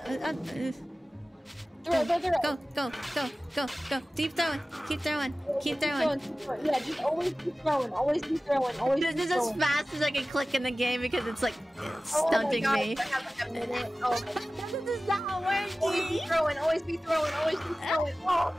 Throw, throw, throw. Go, go, go, go, go. Keep throwing. Keep throwing. Keep throwing. keep throwing. Yeah, just always be throwing. Always be throwing. Always This be is as fast as I can click in the game because it's like Oh my stunting God, me. Have like a minute. Oh, this is not working. Always be throwing. Always be throwing. Always be throwing. Oh.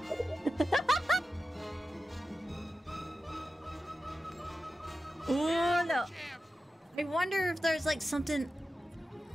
Ooh, no. I wonder if there's like something.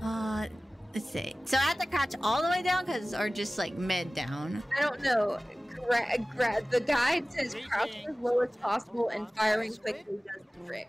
Uh, let's see. So I have to crouch all the way down, cause or just like mid down. I don't know. Gra- gra- the guide says crouch as low as possible and firing quickly does the trick.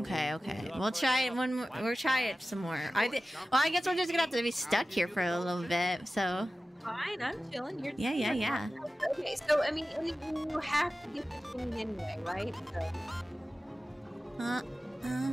Okay, okay. We'll try it one more. We'll try it some more. I thi- well, I guess we're just gonna have to be stuck here for a little bit. So Fine, I'm chilling. You're Yeah, yeah, yeah. Okay, so I mean, I mean, you have to get the thing anyway, right? So uh, uh,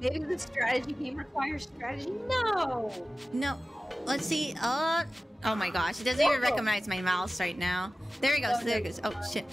maybe the strategy game requires strategy. No. no. Let's see. Uh, oh my gosh, it doesn't even recognize my mouse right now. There he goes. Oh, there he goes. Oh shit.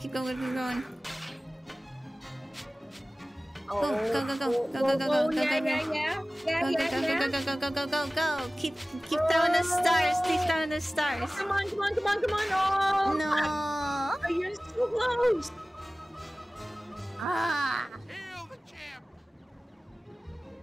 Keep going. Keep going. Oh, Go, go, go, go, oh, go, go, go, oh, go, go, go. Go, go, yeah, go, yeah. go, go, go, go, go, go, go! Keep, keep throwing the stars. Keep throwing the stars. Come on, come on, come on, come on! Oh, No. Oh, you're so close. Ah.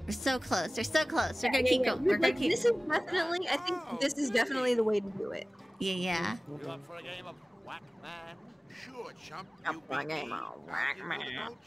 Hail the champ! We're so close. We're so close. We're gonna yeah, keep yeah. going. We're gonna Like, keep. This is definitely. I think this is definitely the way to do it. Yeah, yeah. You up for a game of whack man? Sure, chump. Up for a game of whack give you the man.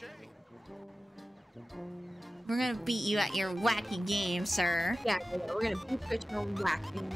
We're gonna beat you at your wacky game, sir. Yeah, yeah, yeah. We're gonna beat Richmond whacking.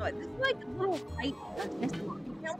Oh, this is like a little fight. Yeah,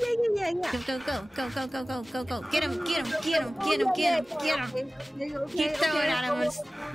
yeah, yeah, yeah. Go, go, go, go, go, go, go, go. Get him, get him, get him, get him, get him, get him. Keep throwing at him.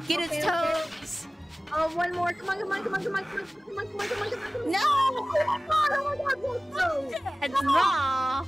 Get his toes. Oh, one more. Come on, come on, come on, come on, come on, come on, come on, come on, come on, come on. No! Oh my god, oh my god, No. raw.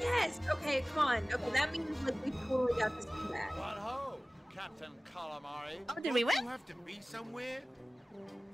Yes. Okay, come on. Okay, that means like we totally got this back. What ho, Captain Calamari? Oh, did we win? You have to be somewhere.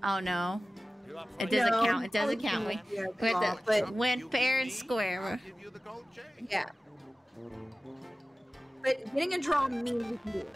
Oh no. You up for It doesn't No. count. It doesn't count. We, yeah, we have to but- win fair and square. I'll give you the gold chain. Yeah. But getting a draw means we can do it.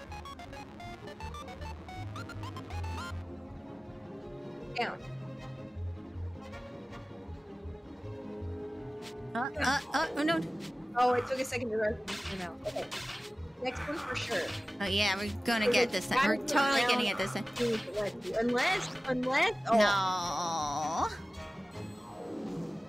Down. Uh, uh, uh, oh no. Oh, it took a second to run out. Okay. Next one for sure. Oh yeah, we're gonna get this time. We're totally getting it this time. Unless, unless, oh. No.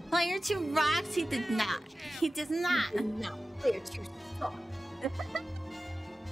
Player two rocks. He did not. He does not. No, player two sucks.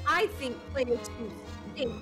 I think player two stinks.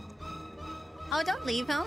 Oh, don't leave him.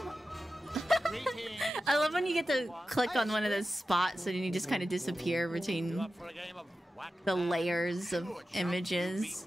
I love when you get to click on one of those spots and you just kind of disappear between Up for a game of whack the layers of Sure, chump. You images.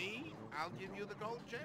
Beat me, I'll give you the gold chain.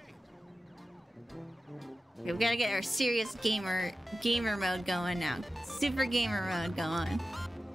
Okay, we gotta get our serious gamer gamer mode going now. Super gamer mode going.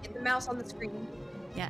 Get the mouse on the screen. Yeah.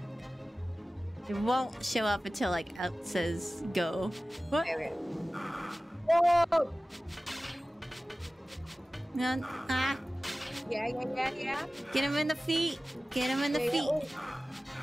It won't show up until like it says go. What? Okay, okay. Whoa! No, ah, Yeah, yeah, yeah, yeah. get him in the feet. Get him in the Yeah, yeah. feet. Oh,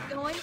keep going.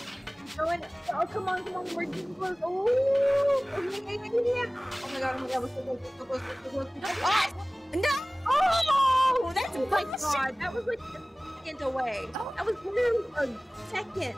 Going. Oh, come on, come on. We're getting close. Oh, oh, yeah, yeah, yeah, yeah, yeah. Oh my god, oh my god, we're so close, we're so close, we're so close. Ah! No! Oh! That's oh my bullshit. god, that was like a second away. Oh. That was literally a second.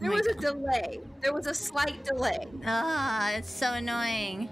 There my was a delay. There was a slight delay. Ah, it's so annoying.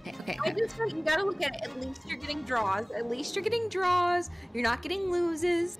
Okay, okay. I just think you gotta look at it. At least you're getting draws. At least you're getting draws. You're not getting loses.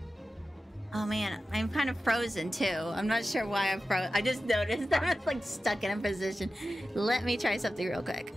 Oh man, I'm kind of frozen too. I'm not sure why I'm frozen. I just noticed that I was like stuck in a position. Let me try something real quick.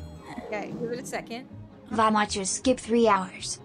Okay, give it a second. VOD watchers skip 3 hours.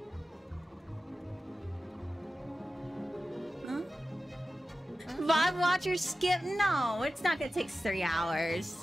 VOD watchers skip? No, it's not gonna take three hours.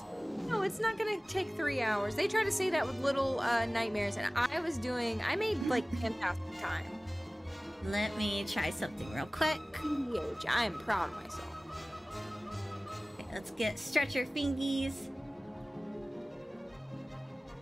No, it's not gonna take three hours. They try to say that with little uh, nightmares, and I was doing. I made like fantastic time. Let me try something real quick. PDH, I am proud of myself. Okay, let's get stretch your fingies.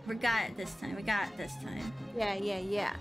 we got it this time. We got it this time. Yeah, yeah, yeah.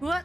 What?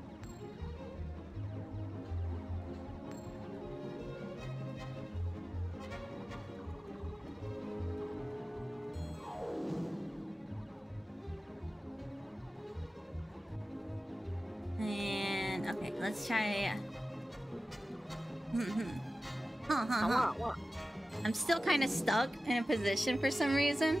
Kind of stuck in a position for some reason.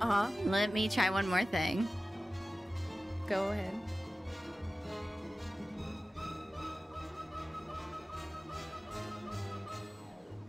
Uh huh. Let me try one more thing. Go ahead.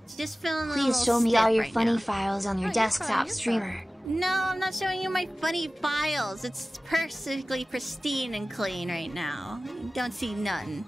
It's just feeling a Please show me all your right funny now. files on your Oh, you're desktop fine, you're streamer. No, I'm not showing you my funny files. It's perfectly pristine and clean right now. You don't see nothing.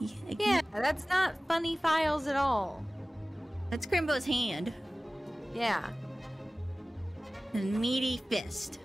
Yeah, that's not funny files at all. That's Crimbo's hand. Yeah. And meaty fist.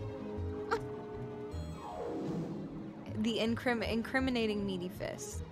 The incrim- incriminating meaty fist.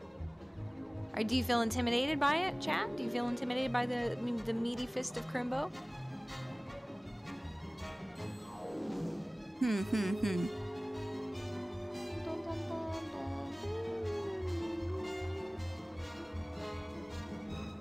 Or do you feel intimidated by it, chat? Do you feel intimidated by the the meaty fist of Crimbo? Hmm, hmm, hmm.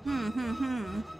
Hmm, hmm, hmm.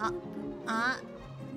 Uh, uh,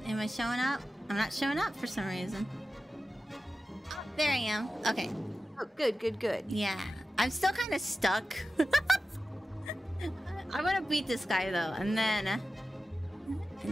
am I showing up? I'm not showing up for some reason. Oh, there I am. Okay. Oh, good, good, good. Yeah. I'm still kind of stuck. I want to beat this guy though, and then.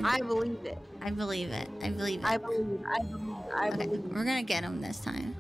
I believe it. I believe it. I believe it. I believe. I believe. I okay, believe. we're gonna get him this time.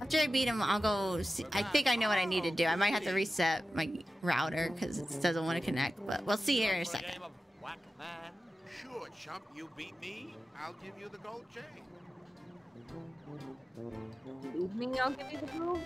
After I beat him, I'll go. See, I think I know what I need to do. I might have to reset my router because it doesn't want to connect. But we'll see here in a second. Sure, chump, you beat me, I'll give you the gold chain. Leave me, I'll give you the gold.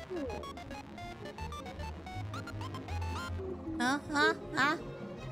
Huh? Huh? Huh?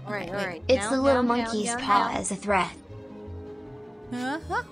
All right, all right. It's Down, the little down, down, monkey's down, paw down. as a threat. Huh? Huh?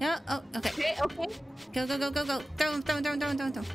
Yeah. Oh. Okay. Okay. Okay. Go. Go. Go. Go. Go. Throw him. Throw him. Throw him. Throw him. Throw him. Throw him.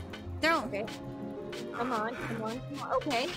Throw him. Okay. Come on, come on, come on. Okay.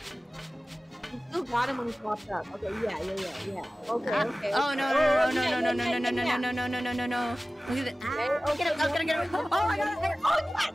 You still got him when he popped up. Okay, yeah, yeah, yeah, yeah. Okay, okay. Oh okay. no Oh, no no no no no no no no no no no no no no! Look at it! Ah, Okay, get him! I was gonna get him! Oh my god! Oh yes!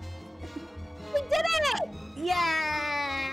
We did it! Yes!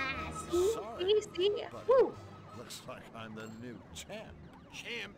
See, see? Woo! Looks like I'm the new champ. Champ,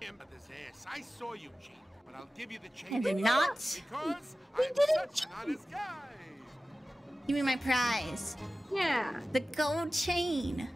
champ of this ass. I saw you cheat, but I'll give you the chain. I did not. Because We I'm didn't such an honest guy. Give me my prize. Yeah. The gold chain.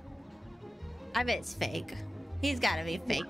I bet it's fake. He's gotta be fake.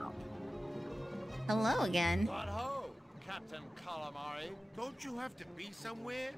Hello again. But ho, Captain Calamari. Don't you have to be somewhere?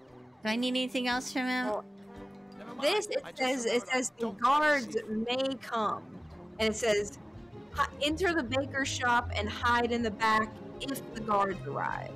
Do I need anything else from him? Never mind. This it says it says the guards may come, and it says enter the baker's shop and hide in the back if the guards arrive.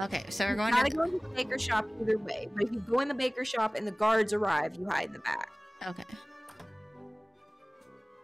Okay, so we're You going gotta to. go to the baker shop either way. But if you go in the baker shop and the guards arrive, you hide in the back. Okay.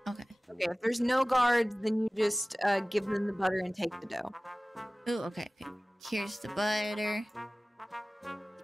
Okay. Okay, if there's no guards, then you just uh, give them the butter and take the dough. Ooh, okay, okay. Here's the butter.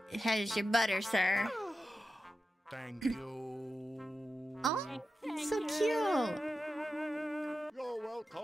Here's your butter, sir. Thank you. Oh, so cute. You're welcome.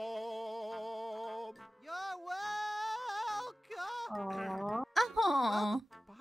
You're welcome. Aww. Oh.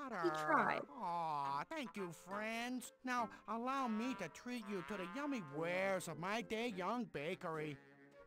Butter. He tried. Aw, thank you, friends. Now, allow me to treat you to the yummy wares of my day young bakery.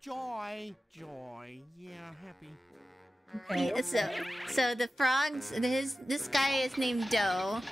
Joy, joy, yeah, happy. Okay. So, so the frogs. His this guy is named Doe.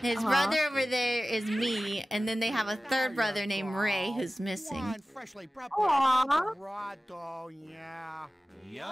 His Uh-huh. brother over there is me, and then they have a third brother named. Ray who's missing. Wine freshly prepared. Aw. Grotto, yeah.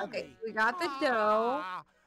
Okay, we got the dough, Ah, if a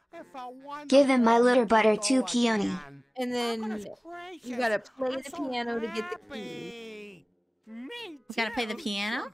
Give him my wonderful little butter dough too, Keone. and then you gotta play the piano to get the keys. happy. Me We gotta play the piano?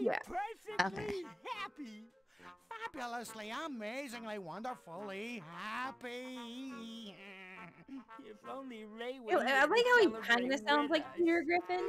Yeah. Okay. happy. Fabulously, amazingly, wonderfully happy. If only Ray Ew, was I like how he kind of sounds like. Peter Griffin,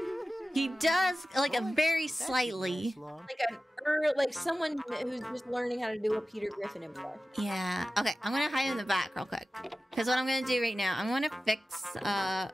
He does like a very slightly. like an er, like someone who's just learning how to do a Peter Griffin impression. Yeah. Okay, I'm gonna hide in the back real quick. Because what I'm gonna do right now, I'm gonna fix uh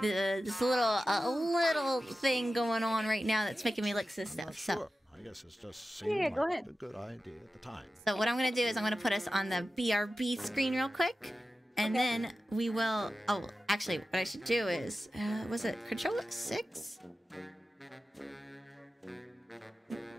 the, this little a little thing going on right now that's making me look this stuff. So I guess it's just Yeah, go like ahead. a good idea at the time. so what I'm gonna do is I'm gonna put us on the BRB screen real quick, and then we will. Oh, actually, what I should do is uh, was it Control Six?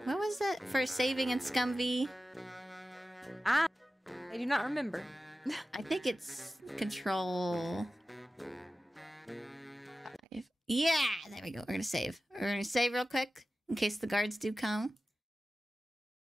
What was it for saving in ScummVM? Ah, I do not remember. I think it's Control. Five. Yeah, there we go. We're gonna save. We're gonna save real quick in case the guards do come.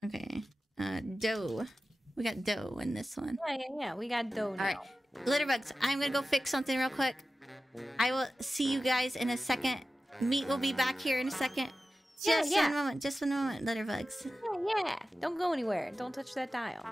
Okay. Uh, dough. We got dough in this one. Yeah, yeah, yeah. We got dough now. All right, Litterbugs. I'm gonna go fix something real quick. I will see you guys in a second. Meat will be back here in a second. Yeah, Just yeah. one moment. Just one moment, Litterbugs. Yeah, yeah. Don't go anywhere. Don't touch that dial.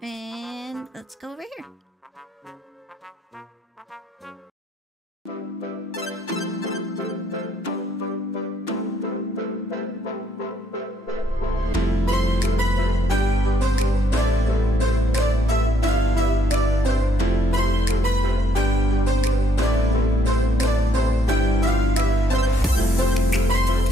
And let's go over here.